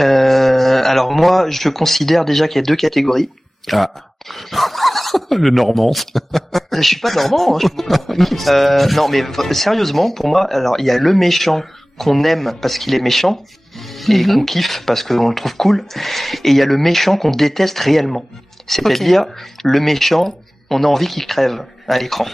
Euh, alors moi, je considère déjà qu'il y a deux catégories. Ah, le Normand. Je suis pas normand. hein, je- Euh, non, mais sérieusement, pour moi, alors il y a le méchant qu'on aime parce qu'il est méchant et Mhm. qu'on kiffe parce qu'on le trouve cool, et il y a le méchant qu'on déteste réellement. C'est-à-dire le méchant, on a envie qu'il crève à l'écran.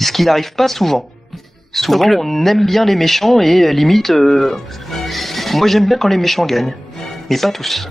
Ce qui n'arrive pas souvent. Souvent, le- on aime bien les méchants et euh, limite, euh, moi j'aime bien quand les méchants gagnent, mais pas tous.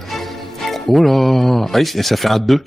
Oh là ah, oui, Ça fait un 2.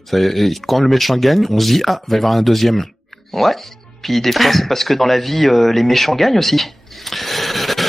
Quand le méchant gagne, on se dit, ah, va y avoir un deuxième. Ouais. Puis des fois, c'est parce que dans la vie, euh, les méchants gagnent aussi.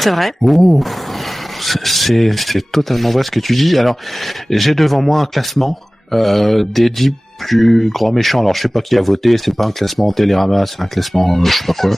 C'est vrai. Ouh, c'est c'est totalement vrai ce que tu dis. Alors, j'ai devant moi un classement euh, des dix plus grands méchants. Alors je sais pas qui a voté, c'est pas un classement Télérama, c'est un classement euh, je sais pas quoi.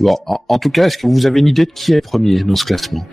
Bon, en, en tout cas, est-ce que vous avez une idée de qui est premier dans ce classement?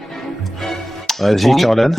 Vas-y, Oui. Caroline.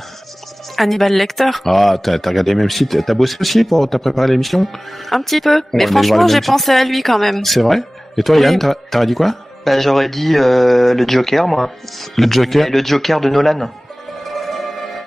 Hannibal Lecter, Ah, t'as t'as regardé le même site. T'as bossé aussi pour t'as préparé l'émission? Un petit peu. Mais franchement, j'ai pensé à lui quand même. C'est vrai? Et toi, Oui. Yann, t'as- t'aurais dit quoi? Bah, j'aurais dit euh, le Joker, moi. Le Joker le Joker de Nolan.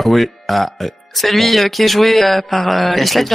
Oui. Ah, euh, Celui euh, qui est joué euh, par euh, Heath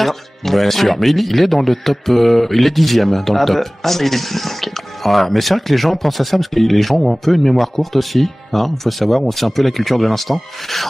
bien sûr. Ouais. Mais il, il est dans le top. euh, il est dixième dans le Ah, top. bah, ah, mais il est... ok. Ouais, mais c'est vrai que les gens pensent à ça parce que les gens ont un peu une mémoire courte aussi. Hein, faut savoir, on sait un peu la culture de l'instant.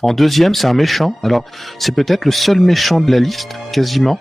En deuxième, c'est un méchant. Alors, c'est peut-être le seul méchant de la liste, quasiment,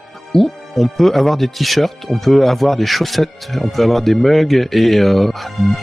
on peut avoir des t-shirts, on peut avoir des chaussettes, on peut avoir des mugs et euh,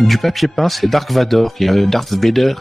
du papier peint. C'est Dark Vador, qui est euh, Darth Vader.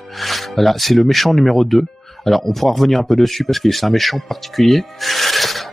Voilà, c'est le méchant numéro 2. Alors, on pourra revenir un peu dessus parce que c'est un méchant particulier.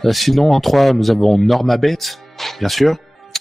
Euh, sinon, en 3, nous avons Norma Bates, bien sûr.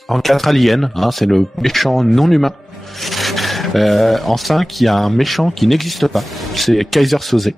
En 4, Alien, hein, c'est le méchant non humain. En 5, il y a un méchant qui n'existe pas. C'est Kaiser Soze.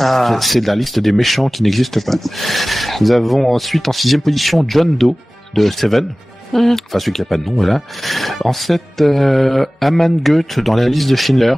Ah. C'est de la liste des méchants qui n'existent pas. Nous avons ensuite en sixième position John Doe de Seven. Mhm. Enfin, celui qui n'a pas de nom, voilà. En 7, euh, Aman Goethe dans la liste de Schindler.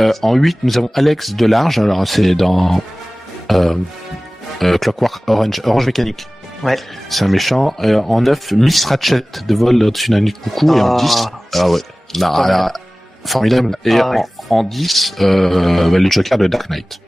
Euh, en 8, nous avons Alex Delarge. Alors, c'est dans euh, euh, Clockwork Orange, Orange Mécanique. Ouais. C'est un méchant. Euh, en 9, Miss Ratchet de Vol au-dessus d'un nid de coucou. Et en Ah. 10, ah ouais. Non, Formidable. alors, formidable. Et Ah ouais. en, en 10, euh, bah, le Joker de Dark Knight.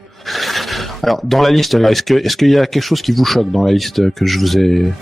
Alors, dans la liste, là, est-ce que, est-ce qu'il y a quelque chose qui vous choque dans la liste que je vous ai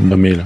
nommée, là?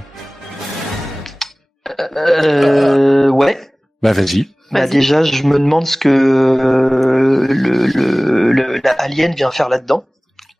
Euh, ouais. Bah, vas-y. Bah, déjà, je me demande ce que euh, le, le, le- la Alien vient faire là-dedans.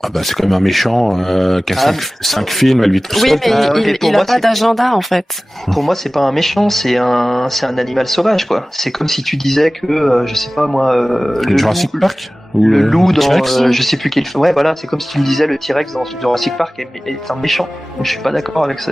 Ah bah, c'est quand même un méchant, euh, qui a Ah, cinq, cinq films à lui tout Oui, seul. mais Ah, oui, il, mais pour il a moi, pas d'agenda en fait. Pour moi, c'est pas un méchant, c'est un, c'est un animal sauvage, quoi. C'est comme si tu disais que, euh, je sais pas moi, euh, le Jurassic loup, Park? Ou le loup dans, euh, je sais plus quel, ouais, voilà, c'est comme si tu me disais le T-Rex dans Jurassic Park est, est un méchant. Je suis pas d'accord avec ce,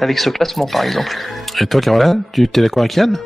avec ce classement, par exemple. Et toi, Caroline, tu t'es d'accord avec Yann?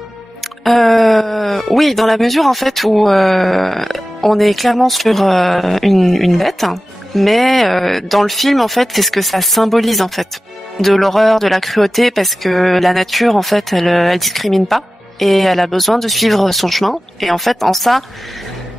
Euh, oui, dans la mesure en fait où euh, on est clairement sur euh, une, une bête, mais euh, dans le film en fait c'est ce que ça symbolise en fait de l'horreur, de la cruauté, parce que la nature en fait elle, elle discrimine pas et elle a besoin de suivre son chemin. Et en fait en ça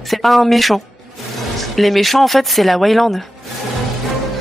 c'est pas un méchant. Les méchants en fait c'est la Wayland.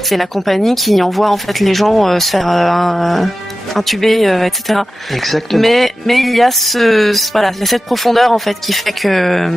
C'est la compagnie qui envoie en fait les gens euh, se faire euh, un- intuber, euh, etc. Exactement. Mais mais il y a ce, ce- voilà, il y a cette profondeur en fait qui fait que euh,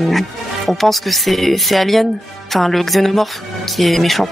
on pense que c'est c'est Alien, enfin le xénomorphe qui est méchant.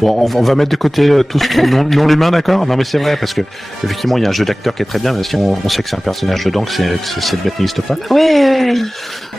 Bon, on, va- on va mettre de côté euh, tout ce qui est non, non l'humain, d'accord? Non, mais c'est vrai parce que effectivement, il y a un jeu d'acteur qui est très bien, mais si on, on sait que c'est un personnage dedans, que, c'est, cette bête n'existe pas. Oui, oui, oui.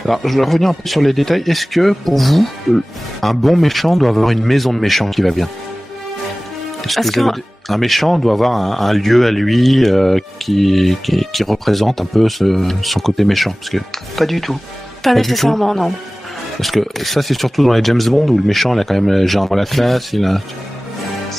Alors, je vais revenir un peu sur les détails. Est-ce que pour vous, euh, un bon méchant doit avoir une maison de méchant qui va bien? Est-ce que vous avez un méchant doit avoir un, un lieu à lui euh, qui, qui, qui représente un peu ce- son côté méchant? Parce que Pas du tout. Pas nécessairement, non. Parce que ça, c'est surtout dans les James Bond où le méchant, il a quand même euh, genre la classe, il a.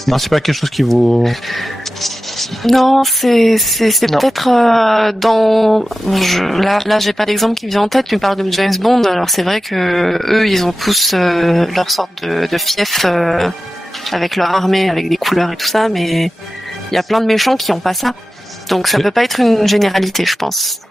Non, c'est pas quelque chose qui vous. Non, c'est peut-être euh, dans je, là là j'ai pas d'exemple qui me vient en tête. Tu me parles de James Bond, alors c'est vrai que eux ils ont tous euh, leur sorte de, de fief euh, avec leur armée, avec des couleurs et tout ça, mais il y a plein de méchants qui ont pas ça. Donc ça peut pas être une généralité, je pense.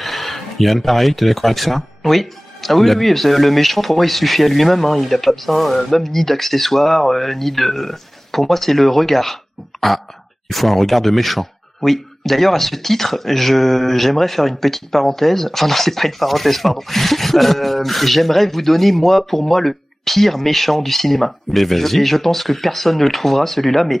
Yann, pareil, t'es d'accord avec ça? Oui. Ah oui, La- oui, le méchant, pour moi, il suffit à lui-même. Hein. Il a pas besoin, euh, même ni d'accessoires, euh, ni de. Pour moi, c'est le regard. Ah, il faut un regard de méchant. Oui. D'ailleurs, à ce titre, je j'aimerais faire une petite parenthèse. Enfin non, c'est pas une parenthèse, pardon. Euh, j'aimerais vous donner moi, pour moi, le pire méchant du cinéma. Mais Je- et vas-y. je pense que personne ne le trouvera celui-là, mais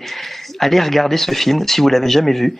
allez regarder ce film si vous l'avez jamais vu.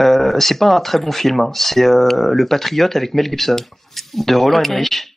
Euh, c'est pas un très bon film. hein. C'est euh, Le Patriote avec Mel Gibson de Roland. Emmerich.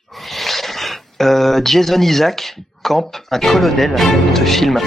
Euh, Jason Isaac campe un colonel dans ce film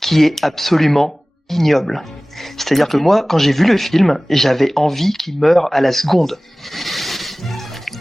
qui est absolument ignoble. C'est-à-dire que moi, quand j'ai vu le film, j'avais envie qu'il meure à la seconde.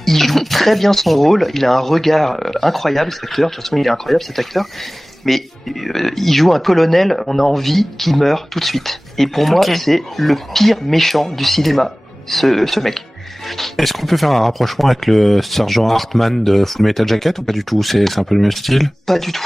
Il joue très bien son rôle, il a un regard euh, incroyable cet acteur, de toute façon il est incroyable cet acteur, mais euh, il joue un colonel, on a envie qu'il meure tout de suite. Et pour moi, c'est le pire méchant du cinéma, ce, ce mec. Est-ce qu'on peut faire un rapprochement avec le sergent Hartman de Full Metal Jacket ou pas du tout? C'est un peu le même style? Pas du tout.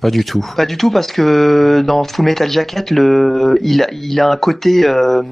pas du tout. Pas du tout parce que dans Full Metal Jacket, le, il, a, il a un côté euh,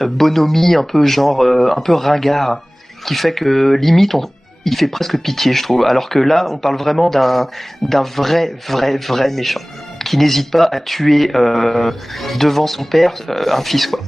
bonhomie un peu genre euh, un peu ringard qui fait que limite on, il fait presque pitié, je trouve. Alors que là, on parle vraiment d'un d'un vrai, vrai, vrai méchant qui n'hésite pas à tuer euh, devant son père un fils, quoi.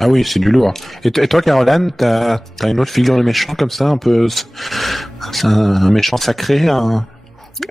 Ah oui, c'est du lourd. Et, toi, Caroline, t'as as une autre figure de méchant comme ça, un peu, c'est un, un méchant sacré, un...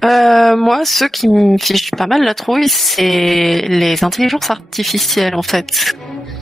Euh, moi, ceux qui me fichent pas mal la trouille, c'est les intelligences artificielles, en fait.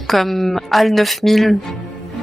Comme HAL 9000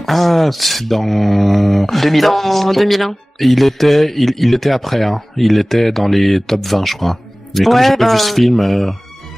Ah, c'est dans. 2001. dans 2001. Il était, il, il était après, hein. Il était dans les top 20, je crois. Mais comme Ouais, j'ai pas bah- vu ce film. euh,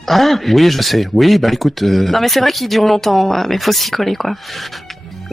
Hein Oui, je sais. Oui, bah écoute. euh, Non, mais c'est vrai qu'il dure longtemps, euh, mais faut s'y coller, quoi.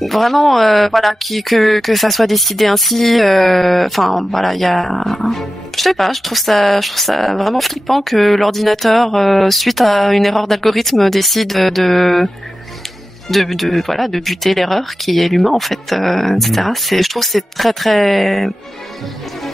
Vraiment, euh, voilà, qui, que que ça soit décidé ainsi. euh, Enfin, voilà, il y a. Je sais pas, je trouve ça, je trouve ça vraiment flippant que l'ordinateur, euh, suite à une erreur d'algorithme, décide de de, de voilà de buter l'erreur qui est l'humain en fait, euh, etc. C'est, je trouve que c'est très très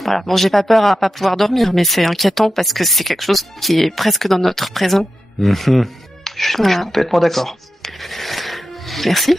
voilà. Bon, j'ai pas peur à pas pouvoir dormir, mais c'est inquiétant parce que c'est quelque chose qui est presque dans notre présent. mhm. Je, je suis Voilà. complètement d'accord. Merci.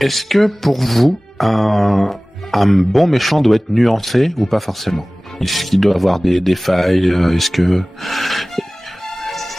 Est-ce que pour vous, un, un bon méchant doit être nuancé ou pas forcément? Est-ce qu'il doit avoir des, des failles? Euh, Est-ce que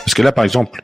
parce que là, par exemple,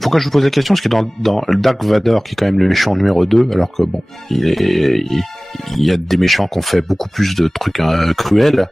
pourquoi je vous pose la question? Parce que dans, dans Dark Vador, qui est quand même le méchant numéro 2, alors que bon, il est, il, il y a des méchants qui ont fait beaucoup plus de trucs euh, cruels.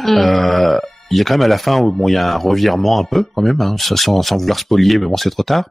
Mm. Euh, il y a quand même à la fin où bon, il y a un revirement un peu quand même, hein, sans, sans vouloir spolier, mais bon, c'est trop tard.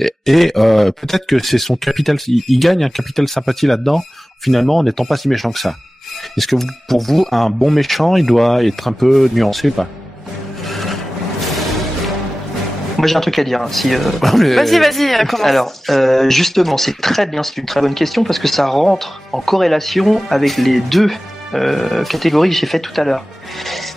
Et, et, euh, peut-être que c'est son capital, il, il gagne un capital sympathie là-dedans, finalement, en n'étant pas si méchant que ça. Est-ce que vous- pour vous, un bon méchant, il doit être un peu nuancé ou pas? Moi j'ai un truc à dire. hein, si, euh, Vas-y, vas-y, euh, commence. Alors, euh, justement, c'est très bien, c'est une très bonne question parce que ça rentre en corrélation avec les deux euh, catégories que j'ai faites tout à l'heure.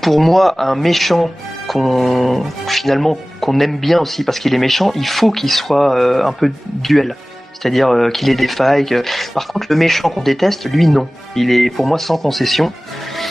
Pour moi, un méchant qu'on finalement qu'on aime bien aussi parce qu'il est méchant, il faut qu'il soit euh, un peu duel. C'est-à-dire euh, qu'il ait des failles. que- Par contre, le méchant qu'on déteste, lui, non. Il est pour moi sans concession.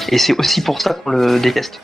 Et c'est aussi pour ça qu'on le déteste.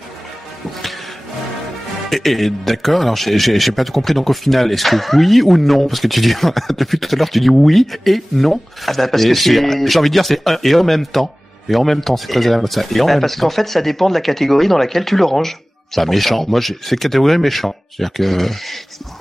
Et, et d'accord, alors j'ai- pas tout compris, donc au final, est-ce que oui ou non? Parce que tu dis, depuis tout à l'heure, tu dis oui et non. Ah bah parce Et que. J'ai envie de dire, c'est un et en même temps. Et en même temps, c'est très à la mode ça. Et en Bah, même parce qu'en fait, ça dépend de la catégorie dans laquelle tu le ranges. Bah, méchant. Moi, j'ai- c'est catégorie méchant. C'est-à-dire que.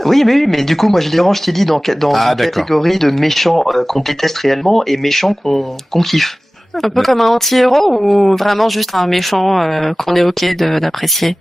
Oui, mais oui, mais du coup, moi, je les range, je t'ai dit, dans, dans Ah, une catégorie de méchants euh, qu'on déteste réellement et méchants qu'on qu'on kiffe. Un peu comme un anti-héros ou vraiment juste un méchant euh, qu'on est ok de- d'apprécier?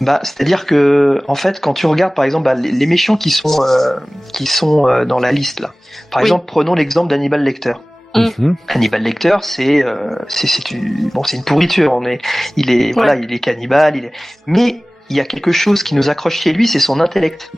Bah, c'est-à-dire que, en fait, quand tu regardes, par exemple, bah, les, les méchants qui sont euh, qui sont euh, dans la liste là. Par Oui. exemple, prenons l'exemple d'Hannibal Lecter. Mm. Mhm. Hannibal Lecter, c'est euh, c'est c'est une bon, c'est une pourriture. On est, il est voilà, il est cannibale, il est. Mais il y a quelque chose qui nous accroche chez lui, c'est son intellect.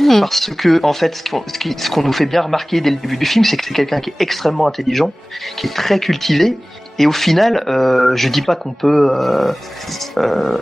Hmm. Parce que, en fait, ce qu'on nous fait bien remarquer dès le début du film, c'est que c'est quelqu'un qui est extrêmement intelligent, qui est très cultivé, et au final, euh, je dis pas qu'on peut, euh, euh,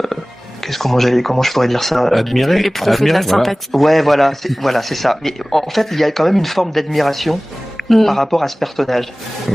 qu'est-ce comment j'allais, comment je pourrais dire ça Admirer. éprouver la voilà. sympathie. Ouais, voilà, c'est voilà, c'est ça. Mais en fait, il y a quand même une forme d'admiration Hmm. par rapport à ce personnage. Mm.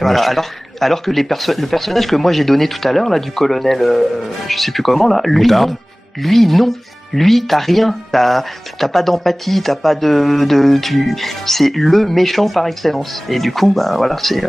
Voilà. Je- Alors, alors que les perso le personnage que moi j'ai donné tout à l'heure là du colonel, euh, je sais plus comment là, lui Moutarde. Lui non. Lui, t'as rien, t'as t'as pas d'empathie, t'as pas de, de tu, c'est le méchant par excellence. Et du coup, bah voilà, c'est. euh,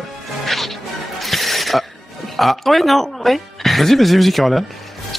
Oui, non, oui. Vas-y, vas-y, vas-y, Caroline.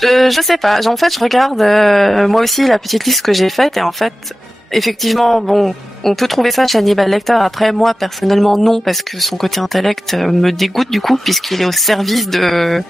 Je, je sais pas. En fait, je regarde euh, moi aussi la petite liste que j'ai faite et en fait, effectivement, bon, on peut trouver ça chez Hannibal Lecter. Après, moi personnellement, non, parce que son côté intellect euh, me dégoûte du coup, puisqu'il est au service de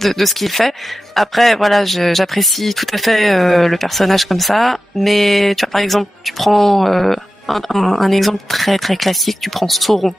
de, de ce qu'il fait. Après, voilà, j'apprécie tout à fait euh, le personnage comme ça, mais tu vois, par exemple, tu prends euh, un, un- un exemple très très classique, tu prends Sauron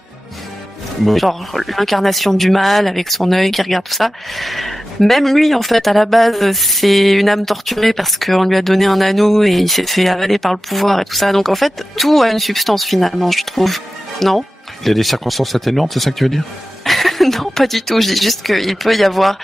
Oui. genre l'incarnation du mal avec son œil qui regarde tout ça. Même lui, en fait, à la base, c'est une âme torturée parce qu'on lui a donné un anneau et il s'est fait avaler par le pouvoir et tout ça. Donc en fait, tout a une substance finalement, je trouve. Non? Il y a des circonstances atténuantes, c'est ça que tu veux dire? Pas du tout. Je dis juste qu'il peut y avoir.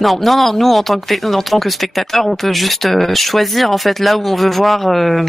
Non, non, non. Nous, en tant que en tant que spectateur, on peut juste euh, choisir en fait là où on veut voir euh,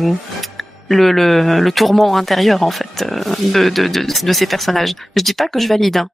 le, le, le tourment intérieur en fait euh, de, de, de, de ces personnages. Je dis pas que je valide. Hein.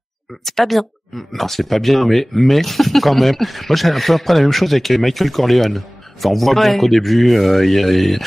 C'est pas bien, Non, c'est pas bien, mais mais quand même. Moi, j'ai un peu après la même chose avec Michael Corleone. Enfin, on voit bien qu'au début, euh, il, il-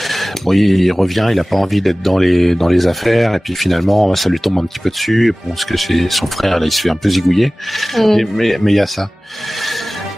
bon, il, il revient, il a pas envie d'être dans les dans les affaires, et puis finalement, ça lui tombe un petit peu dessus, parce que c'est son frère, là, il se fait un peu zigouiller. Mm. Mais mais mais il y a ça.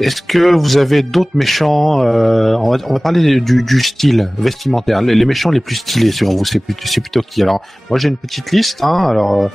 Est-ce que vous avez d'autres méchants euh, on, va, on va parler du, du style vestimentaire. Les, les méchants les plus stylés, selon vous, c'est plutôt, c'est plutôt qui? Alors, moi, j'ai une petite liste. Hein, alors, euh,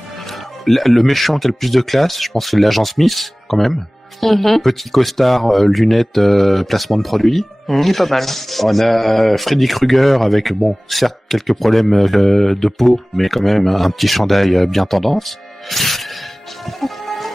le méchant qui a le plus de classe, je pense que c'est l'agent Smith, quand même. Mhm. Petit costard, euh, lunettes, euh, placement de produit. Hum, il est pas mal. On a euh, Freddy Krueger avec, bon, certes quelques problèmes euh, de peau, mais quand même un petit chandail euh, bien tendance.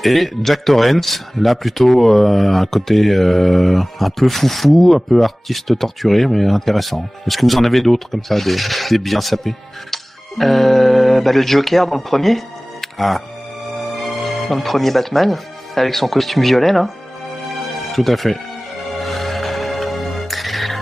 Et Jack Torrance, là plutôt euh, un côté euh, un peu foufou, un peu artiste torturé, mais intéressant. Est-ce que vous en avez d'autres comme ça, des, des bien sapés? Euh, bah, le Joker dans le premier, Ah, dans le premier Batman, avec son costume violet là. tout à fait.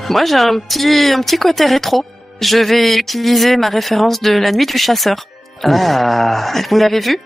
Moi, j'ai un petit, un petit côté rétro. Je vais utiliser ma référence de La Nuit du Chasseur. Ah, Vous l'avez vu?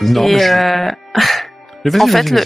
Non, Et mais je- euh, en fait, le-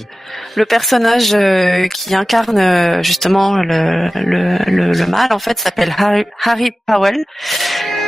le personnage euh, qui incarne euh, justement le, le, le, le mal, en fait, s'appelle Harry, Harry Powell.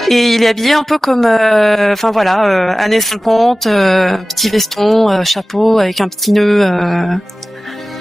Et il est habillé un peu comme, euh, enfin voilà, euh, années 50, euh, petit veston, euh, chapeau avec un petit nœud, euh,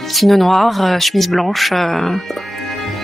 petit nœud noir, euh, chemise blanche. euh,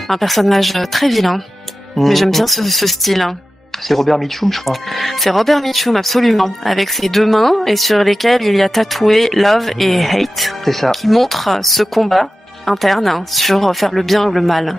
un personnage très vilain. Mais Hum, j'aime bien ce, ce style. hein. C'est Robert Mitchum, je crois. C'est Robert Mitchum, absolument, avec ses deux mains et sur lesquelles il y a tatoué Love et Hate, C'est ça. qui montre ce combat interne hein, sur faire le bien ou le mal.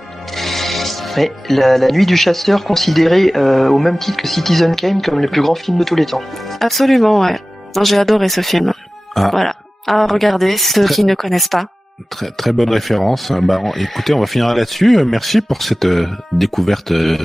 Mais la, la Nuit du Chasseur, considérée euh, au même titre que Citizen Kane comme le plus grand film de tous les temps. Absolument, ouais. J'ai adoré ce film. Ah. Voilà. À regarder, ceux Très- qui ne connaissent pas. Très, très bonne référence. Bah, on- écoutez, on va finir là-dessus. Euh, Merci pour cette euh, découverte euh,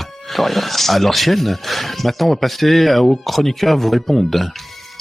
à l'ancienne. Maintenant, on va passer aux chroniqueurs vous répondent.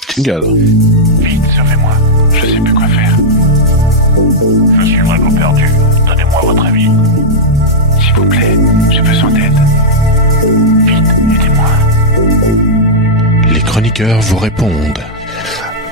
Jingle. Vite, servez-moi.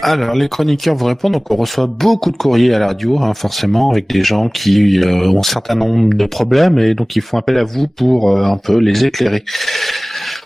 Alors, les chroniqueurs vous répondent. Donc, on reçoit beaucoup de courriers à la radio, hein, forcément, avec des gens qui euh, ont un certain nombre de problèmes et donc ils font appel à vous pour euh, un peu les éclairer.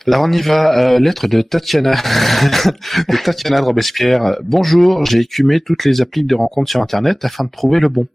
Alors, on y va. Euh, lettre de Tatiana, de Tatiana de Robespierre. Bonjour, j'ai écumé toutes les applis de rencontres sur Internet afin de trouver le bon.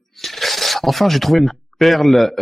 Enfin, j'ai trouvé une perle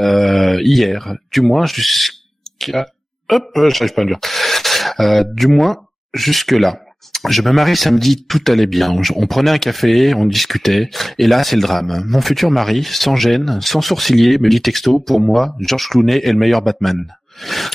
hier, du moins jusqu'à... Hop, j'arrive pas à le dire. Du moins jusque là. Je me marie samedi, tout allait bien. On prenait un café, on discutait, et là c'est le drame. Mon futur mari, sans gêne, sans sourciller, me dit texto, pour moi, George Clooney est le meilleur Batman.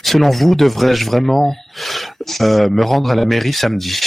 Selon vous, devrais-je vraiment euh, me rendre à la mairie samedi?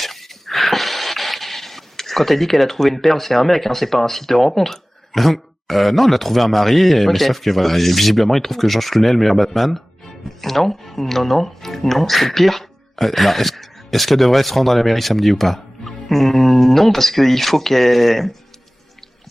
Quand elle dit qu'elle a trouvé une perle, c'est un mec, hein, c'est pas un site de rencontre. euh, Non, on a trouvé un mari, et- mais sauf que voilà, et visiblement il trouve que George Clooney est le meilleur Batman. Non, non, non, non, c'est le pire. Euh, alors, est-ce, est-ce qu'elle devrait se rendre à la mairie samedi ou pas? Hum, Non, parce qu'il faut qu'elle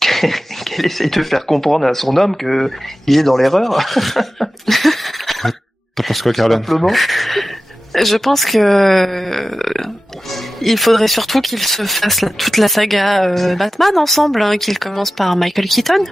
qu'elle essaye de faire comprendre à son homme que il est dans l'erreur, T'en penses quoi, Caroline simplement. Je pense que euh, il faudrait surtout qu'ils se fassent la- toute la saga euh, Batman ensemble, hein, qu'ils commencent par Michael Keaton,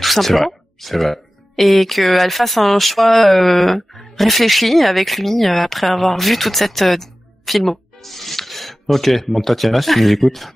tout simplement. c'est vrai. et qu'elle fasse un choix euh, réfléchi avec lui après avoir vu toute cette euh, filmo. Ok, bon Tatiana, si tu nous écoutes.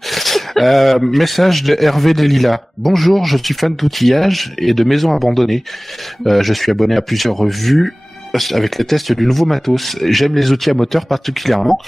Euh, message de Hervé Delila. Bonjour, je suis fan d'outillage et de maisons abandonnées. Euh, je suis abonné à plusieurs revues avec les tests du nouveau matos. J'aime les outils à moteur particulièrement.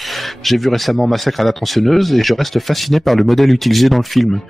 J'ai vu récemment Massacre à la tronçonneuse et je reste fasciné par le modèle utilisé dans le film.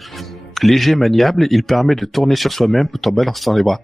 Léger, maniable, il permet de tourner sur soi-même tout en balançant les bras.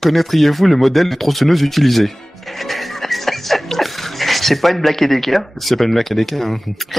Connaîtriez-vous le modèle de tronçonneuse utilisé? C'est pas une blague d'équerre. C'est pas une blague l'écart, hein.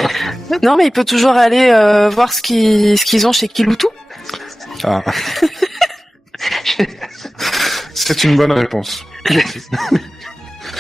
Non, mais il peut toujours aller euh, voir ce qu'ils ce qu'ils ont chez Kiloutou. Ah. C'est une bonne réponse.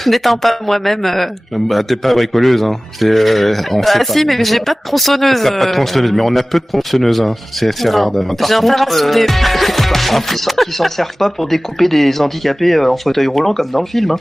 N'étant pas moi-même. euh, Bah, t'es pas bricoleuse, hein. C'est, euh, on Ah pas. si, mais j'ai pas de tronçonneuse. T'as pas de euh, tronçonneuse, mais on a peu de tronçonneuses, hein. C'est assez Non. rare d'avoir. J'ai un. Par contre, qui s'en- servent pas pour découper des handicapés en fauteuil roulant comme dans le film. hein.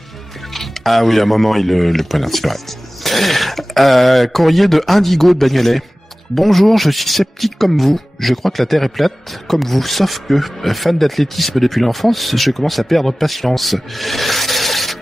Ah oui, à un moment, il le, le poignarde, c'est. Euh, courrier de Indigo de Bagnolet. Bonjour, je suis sceptique comme vous. Je crois que la Terre est plate, comme vous, sauf que, euh, fan d'athlétisme depuis l'enfance, je commence à perdre patience.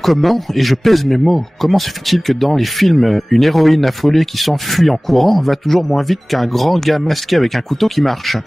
Comment, et je pèse mes mots, comment se fait-il que dans les films, une héroïne affolée qui s'enfuit en courant va toujours moins vite qu'un grand gars masqué avec un couteau qui marche?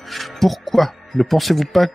Pourquoi? Ne pensez-vous pas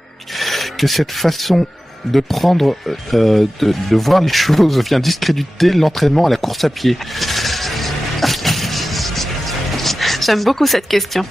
que cette façon de prendre, euh, de, de voir les choses vient discréditer l'entraînement à la course à pied J'aime beaucoup cette question.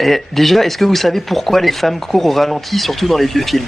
Et déjà, est-ce que vous savez pourquoi les femmes courent au ralenti, surtout dans les vieux films?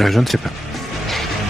Euh, Je ne sais pas.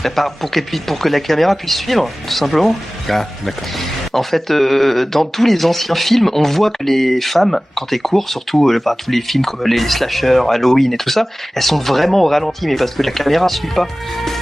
Bah, par- pour, puissent- pour que la caméra puisse suivre, tout simplement. Ah, d'accord. En fait, euh, dans tous les anciens films, on voit que les femmes, quand elles courent, surtout euh, par tous les films comme les slashers, Halloween et tout ça, elles sont vraiment au ralenti, mais parce que la caméra suit pas.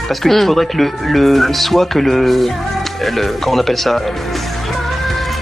Parce qu'il Mm. faudrait que le, le soit que le, le comment on appelle ça,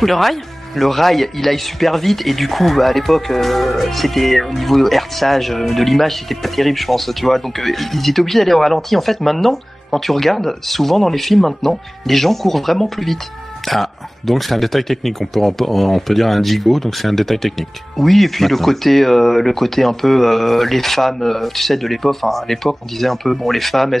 Ou le rail le rail, il aille super vite et du coup, bah, à l'époque, euh, c'était au niveau hertzage euh, de l'image, c'était pas terrible, je pense, tu vois. Donc, euh, ils étaient obligés d'aller au ralenti. En fait, maintenant, quand tu regardes, souvent dans les films maintenant, les gens courent vraiment plus vite. Ah, donc c'est un détail technique. On peut, on peut, dire un digo, donc c'est un détail technique. Oui, et puis le côté, euh, le côté un peu euh, les femmes, euh, tu sais, de l'époque. Enfin, à l'époque, on disait un peu, bon, les femmes, elles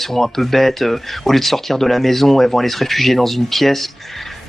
sont un peu bêtes. euh, au lieu de sortir de la maison, elles vont aller se réfugier dans une pièce.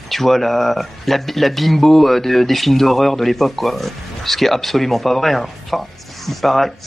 Tu vois la, la, la bimbo euh, de- des films d'horreur de l'époque, quoi. Ce qui est absolument pas vrai. hein. Enfin, il paraît.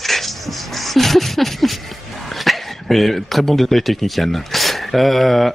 Mais très bon détail technique, Yann. Euh,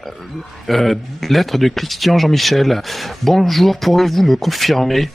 euh, lettre de Christian Jean-Michel. Bonjour, pourriez-vous me confirmer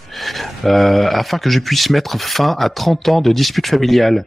euh, afin que je puisse mettre fin à 30 ans de dispute familiale?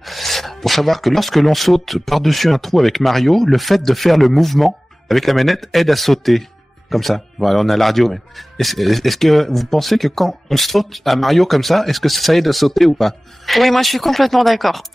Pour savoir que lorsque l'on saute par-dessus un trou avec Mario, le fait de faire le mouvement avec la manette aide à sauter. Comme ça. Voilà, on a la radio. Mais est-ce, est-ce que vous pensez que quand on saute à Mario comme ça, est-ce que ça aide à sauter ou pas? Oui, moi je suis complètement d'accord.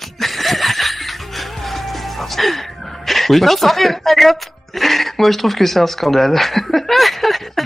Oui. Non, sérieux, allez hop Moi, je trouve que c'est un scandale.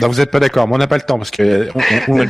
Non, vous n'êtes pas d'accord, mais on n'a pas le temps parce que on, on, on a.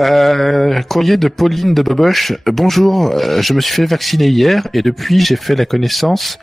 Euh, courrier de Pauline de Boboche. Bonjour, euh, je me suis fait vacciner hier et depuis j'ai fait la connaissance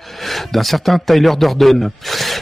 d'un certain Tyler Durden.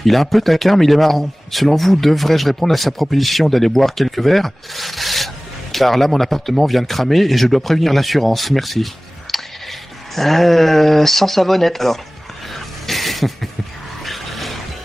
Il est un peu taquin mais il est marrant. Selon vous, devrais-je répondre à sa proposition d'aller boire quelques verres? Car là mon appartement vient de cramer et je dois prévenir l'assurance. Merci. Euh, sans savonnette, alors.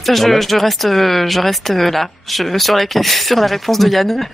Je, reste, je reste là, je, sur, la, sur la réponse de Yann.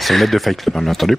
C'est une lettre de Fight Club, bien entendu.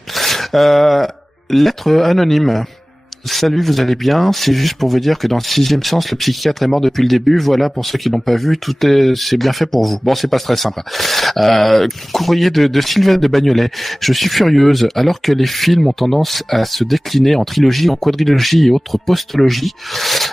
Euh, lettre anonyme. Salut, vous allez bien? C'est juste pour vous dire que dans le sixième sens, le psychiatre est mort depuis le début. Voilà, pour ceux qui l'ont pas vu, tout est, c'est bien fait pour vous. Bon, c'est pas très sympa. Euh, courrier de, de Sylvain de Bagnolet. Je suis furieuse. Alors que les films ont tendance à se décliner en trilogie, en quadrilogie et autres postologies,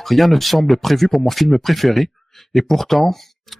rien ne semble prévu pour mon film préféré. Et pourtant,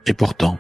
et pourtant,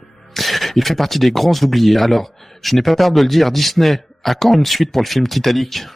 il fait partie des grands oubliés. Alors, je n'ai pas peur de le dire, Disney, à quand une suite pour le film Titanic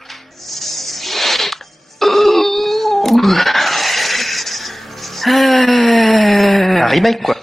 Euh, Un remake, quoi.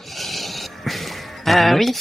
euh, oui.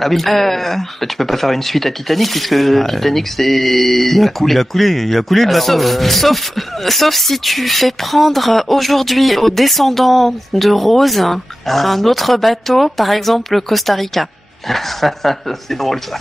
Ah oui. Euh, Bah, tu peux pas faire une suite à Titanic puisque Ah, Titanic c'est Il a coulé. Il a coulé, il a coulé le bateau. euh, sauf, sauf si tu fais prendre aujourd'hui aux descendants de Rose Ah, un autre bateau, par exemple le Costa Rica. c'est drôle ça.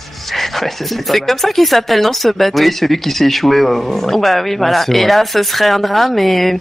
Ouais, c'est- comme ça qu'il s'appelle, non, ce bateau Oui, celui qui s'est échoué, euh, ouais, Bah oui, voilà. et vrai. là, ce serait un drame et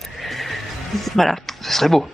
voilà. ce serait beau.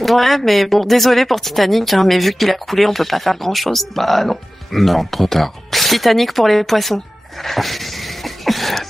Ouais, mais bon, désolé pour Titanic, hein, mais vu qu'il a coulé, on peut pas faire grand chose. Bah non. Non, trop tard. Titanic pour les poissons.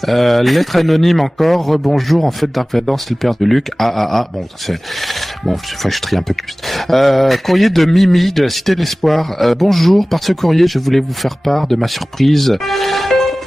Euh, lettre anonyme encore. Bonjour, en fait, Dark Vador, c'est le père de Luc. Ah, ah, ah. Bon, c'est, bon, que je trie un peu plus. Euh, courrier de Mimi, de la Cité de l'Espoir. Euh, bonjour, par ce courrier, je voulais vous faire part de ma surprise.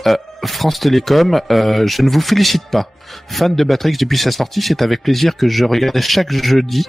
Euh, France Télécom, euh, je ne vous félicite pas. Fan de Batrix depuis sa sortie, c'est avec plaisir que je regardais chaque jeudi,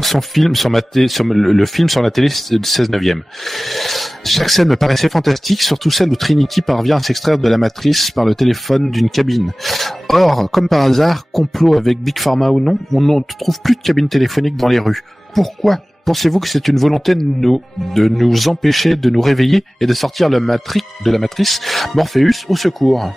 son film sur ma le, film sur la télé de 16 neuvième. Chaque scène me paraissait fantastique, surtout celle où Trinity parvient à s'extraire de la matrice par le téléphone d'une cabine. Or, comme par hasard, complot avec Big Pharma ou non, on ne trouve plus de cabine téléphonique dans les rues. Pourquoi Pensez-vous que c'est une volonté de nous, de nous empêcher de nous réveiller et de sortir le matri- de la matrice Morpheus au secours?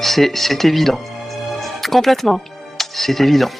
C'est c'est évident. Complètement. C'est évident.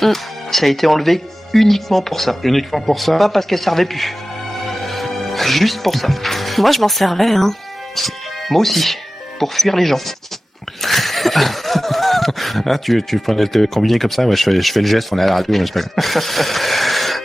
Mm. Ça a été enlevé uniquement pour ça. Uniquement pour ça? Pas parce qu'elle servait plus. Juste pour ça. Moi, je m'en servais. Hein. Moi aussi. Pour fuir les gens. ah, tu, tu prenais le combiné comme ça? Ouais, je fais, je fais le geste, on est à la radio, mais.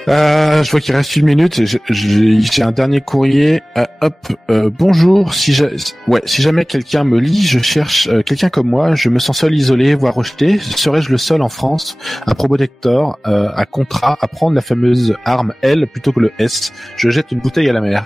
Euh, je vois qu'il reste une minute. J'ai- un dernier courrier. Euh, hop, euh, bonjour. Si ja- ouais, si jamais quelqu'un me lit, je cherche euh, quelqu'un comme moi. Je me sens seul, isolé, voire rejeté. Serais-je le seul en France à Probotector, euh, à contrat, à prendre la fameuse arme L plutôt que le S? Je jette une bouteille à la mer.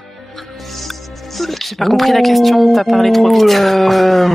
J'ai pas compris la question, t'as parlé trop vite. Euh,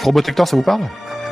Probotector, ça vous parle?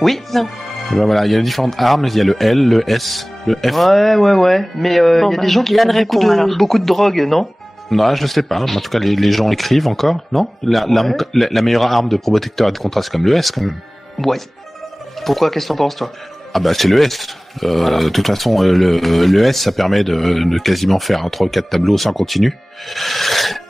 Oui. Ben voilà, il y a différentes armes. Il y a le L, le S, le F. Ouais, ouais, ouais. Mais euh, il Bon, y a bah, des gens qui font beaucoup de, beaucoup de drogue, non? Non, je sais pas. En tout cas, les, les gens écrivent encore, non? La, l'arme- la, la meilleure arme de Probotector et de contrat, c'est comme le S, quand même. Ouais. Pourquoi Qu'est-ce que t'en penses, toi? Ah bah c'est le S. Euh, Voilà. De toute façon, euh, le, le S, ça permet de, de quasiment faire un 3 ou 4 tableaux sans continu.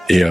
Et euh,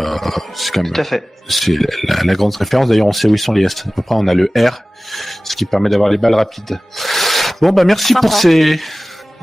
c'est quand même Tout à fait. c'est la, la grande référence. D'ailleurs, on sait où ils sont les S. Après, on a le R, ce qui permet d'avoir les balles rapides. Bon bah merci Sympa. pour ces.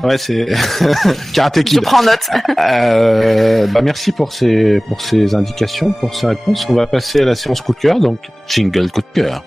Ouais, c'est Karate Je Kid. prends note. Euh, bah merci pour ces pour ces indications, pour ces réponses. On va passer à la séance coup de cœur. Donc jingle coup de cœur.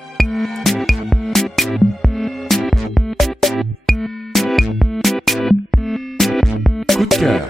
Coup de cœur.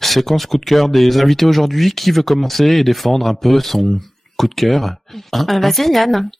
Séquence coup de cœur des invités aujourd'hui. Qui veut commencer et défendre un peu son coup de cœur? Hein Euh, Vas-y, Yann.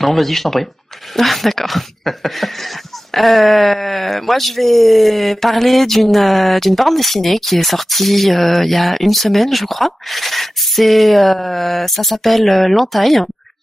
Non, vas-y, je t'en prie. Ah, D'accord. Euh, moi, je vais parler d'une euh, d'une bande dessinée qui est sortie euh, il y a une semaine, je crois. C'est euh, ça s'appelle euh, L'Entaille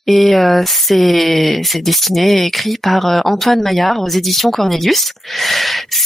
et c'est c'est dessiné et écrit par Antoine Maillard aux éditions Cornelius.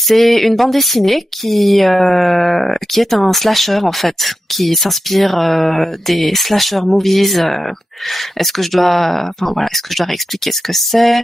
C'est une bande dessinée qui euh, qui est un slasher en fait, qui s'inspire euh, des slasher movies. euh, est-ce que je dois, enfin voilà, est-ce que je dois réexpliquer ce que c'est?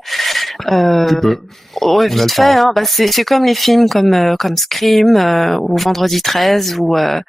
Euh, Tu peux. Ouais, vite fait. Hein. Bah, c'est c'est comme les films comme euh, comme Scream euh, ou Vendredi 13 où euh,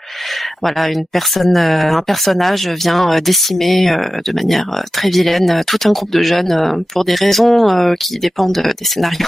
voilà une personne, euh, un personnage vient décimer euh, de manière très vilaine tout un groupe de jeunes euh, pour des raisons euh, qui dépendent des scénarios.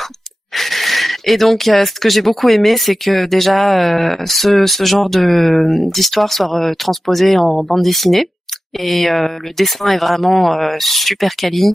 Et donc, euh, ce que j'ai beaucoup aimé, c'est que déjà euh, ce, ce genre de d'histoire soit euh, transposé en bande dessinée. Et euh, le dessin est vraiment euh, super quali,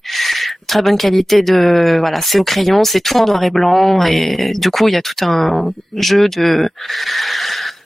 très bonne qualité de voilà, c'est au crayon, c'est tout en noir et blanc et du coup il y a tout un jeu de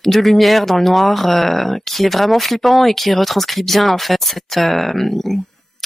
de lumière dans le noir euh, qui est vraiment flippant et qui retranscrit bien en fait cette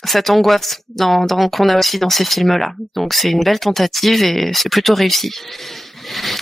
cette angoisse dans, dans qu'on a aussi dans ces films-là. Donc c'est une belle tentative et c'est plutôt réussi.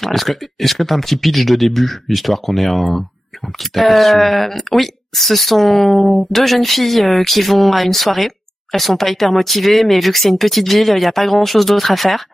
Voilà. Est-ce que est-ce que t'as un petit pitch de début, histoire qu'on ait un, un petit aperçu Euh, oui, ce sont deux jeunes filles euh, qui vont à une soirée. Elles sont pas hyper motivées, mais vu que c'est une petite ville, il n'y a pas grand-chose d'autre à faire.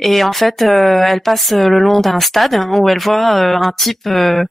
Et en fait, euh, elles passent le long d'un stade où elles voient euh, un type euh,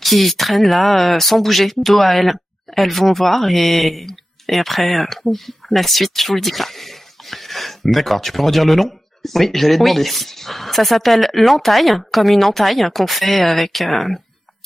qui traîne là euh, sans bouger, dos à elles. Elles vont voir et, et après euh, la suite, je vous le dis pas. D'accord. Tu peux redire le nom? Oui, j'allais Oui. demander. Ça s'appelle l'entaille, comme une entaille qu'on fait avec euh,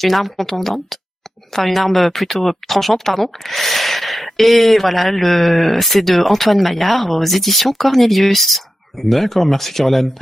une arme contondante, enfin une arme plutôt tranchante, pardon. Et voilà, le c'est de Antoine Maillard aux éditions Cornelius. D'accord. Merci Caroline.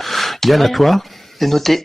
Yann, à toi. Noté.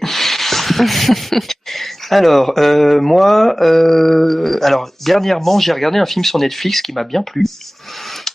alors, euh, moi, euh, alors dernièrement, j'ai regardé un film sur Netflix qui m'a bien plu,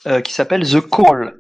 euh, qui s'appelle The Call.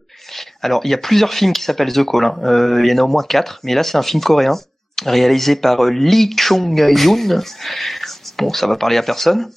Alors, il y a plusieurs films qui s'appellent The Call. hein. Il y en a au moins quatre, mais là, c'est un film coréen réalisé par Lee Chung-yoon. Bon, ça va parler à personne.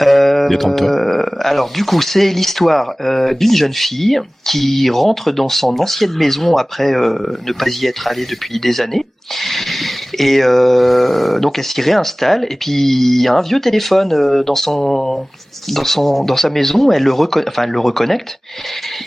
Euh, alors du coup, c'est l'histoire euh, d'une jeune fille qui rentre dans son ancienne maison après euh, ne pas y être allée depuis des années. Et euh, donc elle s'y réinstalle et puis il y a un vieux téléphone euh, dans son dans son dans sa maison, elle le recon- enfin elle le reconnecte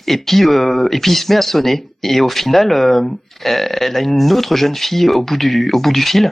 et puis euh, et puis il se met à sonner et au final euh, elle a une autre jeune fille au bout du au bout du fil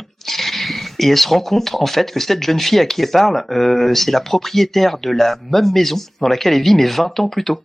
et elle se rend compte en fait que cette jeune fille à qui elle parle, euh, c'est la propriétaire de la même maison dans laquelle elle vit mais 20 ans plus tôt.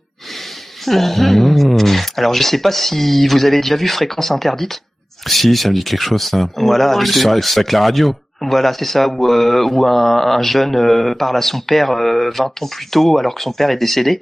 Mmh. Alors je sais pas si vous avez déjà vu Fréquence interdite. Si, ça me dit quelque chose, ça. Voilà, Ouais. avec C'est le- vrai que c'est avec la radio. Voilà, c'est ça, où, euh, où un, un jeune euh, parle à son père euh, 20 ans plus tôt alors que son père est décédé.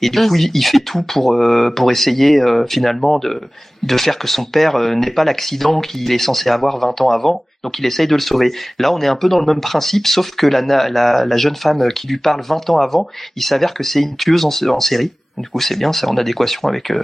Et du Mm. coup, il, il fait tout pour, euh, pour essayer euh, finalement de, de faire que son père euh, n'ait pas l'accident qu'il est censé avoir 20 ans avant. Donc il essaye de le sauver. Là, on est un peu dans le même principe, sauf que la, la, la jeune femme qui lui parle 20 ans avant, il s'avère que c'est une tueuse en, en série. Du coup, c'est bien, c'est en adéquation avec. euh,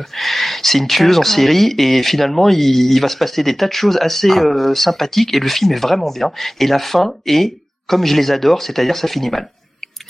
c'est une tueuse en série et finalement, il, il va se passer des tas de choses assez Ah. euh, sympathiques et le film est vraiment bien. Et la fin est comme je les adore, c'est-à-dire ça finit mal.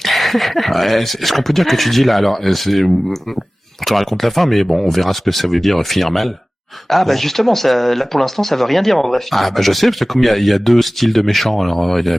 Ouais, Est-ce qu'on peut dire que tu dis là alors euh, c'est- Je te raconte la fin, mais bon, on verra ce que ça veut dire finir mal. Ah bah Bon. justement, ça, là pour l'instant, ça veut rien dire en vrai. Ah bah je sais parce que comme il y a, il y a deux styles de méchants, alors euh, il y a-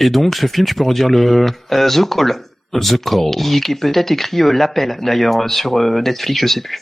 et donc ce film, tu peux redire le Euh, The Call, The Call. qui, qui est peut-être écrit euh, l'appel d'ailleurs euh, sur euh, Netflix, je sais plus.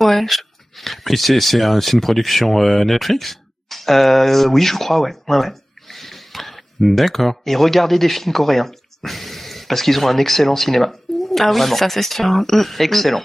Ouais. je- Et c'est c'est un- c'est une production euh, Netflix? Euh, oui, je crois, ouais. ouais, ouais. D'accord. Et regardez des films coréens parce qu'ils ont un excellent cinéma, Ah oui, Vraiment. ça c'est sûr. hein. Mm. excellent.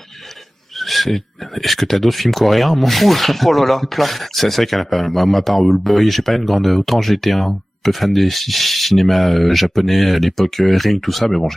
C'est- Est-ce que t'as d'autres films coréens moi? Ouh, oh là là, plein. C'est c'est vrai qu'il y en a pas. Moi, moi, à part Old Boy, j'ai pas une grande. Autant j'étais un peu fan des ci- cinémas euh, japonais à l'époque euh, Ring, tout ça, mais bon,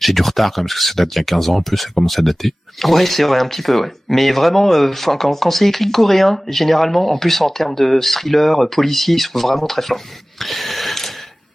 j'ai- du retard quand même parce que ça date d'il y a 15 ans un peu, ça commence à dater. Ouais, c'est vrai, un petit peu, ouais. Mais vraiment, euh, quand, quand c'est écrit coréen, généralement, en plus en termes de thriller, policier, ils sont vraiment très forts.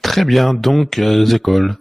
Très bien, donc euh, The Call.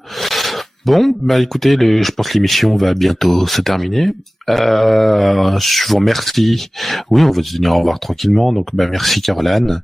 Bon, bah écoutez, le- je pense que l'émission va bientôt se terminer. Euh, je vous remercie. Oui, on va se dire au revoir tranquillement. Donc, bah, merci Caroline,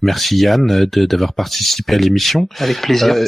merci Yann de- d'avoir participé à l'émission. Avec plaisir. Euh,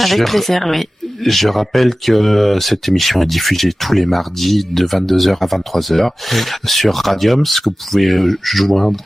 Avec je- plaisir, oui. Je rappelle que cette émission est diffusée tous les mardis de 22h à 23h Oui. sur Radium, ce que vous pouvez euh, joindre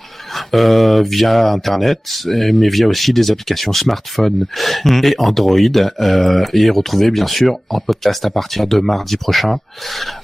euh, via Internet, mais via aussi des applications smartphone Mhm. et Android, euh, et retrouver bien sûr en podcast à partir de mardi prochain.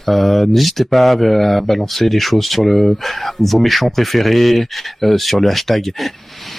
Euh, N'hésitez pas à, à balancer des choses sur le vos méchants préférés, euh, sur le hashtag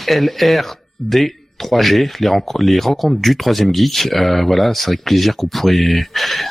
LRD. 3G, les, renco- les rencontres du troisième geek. Euh, voilà, c'est avec plaisir qu'on pourrait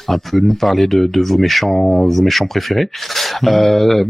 un peu nous parler de, de vos méchants, vos méchants préférés. Mhm. Euh,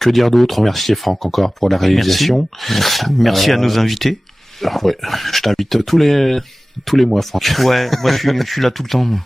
que dire d'autre? Remercier Franck encore pour la réalisation. Merci, Merci à Euh, nos invités. Alors, ouais, je t'invite tous les tous les mois, Franck. Ouais, moi je suis, je suis là tout le temps. moi.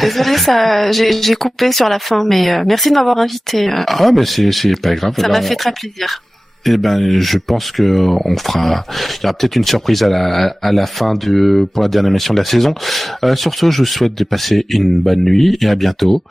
Désolée, ça, j'ai j'ai coupé sur la fin, mais euh, merci de m'avoir invité. euh, Ah, mais c'est c'est pas grave. ça Là, m'a on- fait très plaisir. Eh ben, je pense que on fera. Il y aura peut-être une surprise à la à la fin de pour la dernière émission de la saison. Euh, sur ce, je vous souhaite de passer une bonne nuit et à bientôt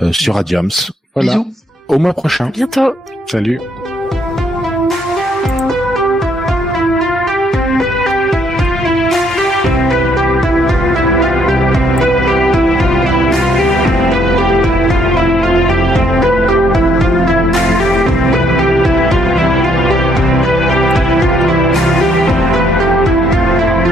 euh, sur Radiums. Voilà. Bisous. Au mois À prochain. bientôt. Salut.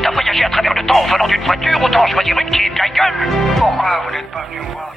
Quitte à voyager à travers le temps en venant d'une voiture, autant choisir une qui est la gueule. Pourquoi vous n'êtes pas venu me voir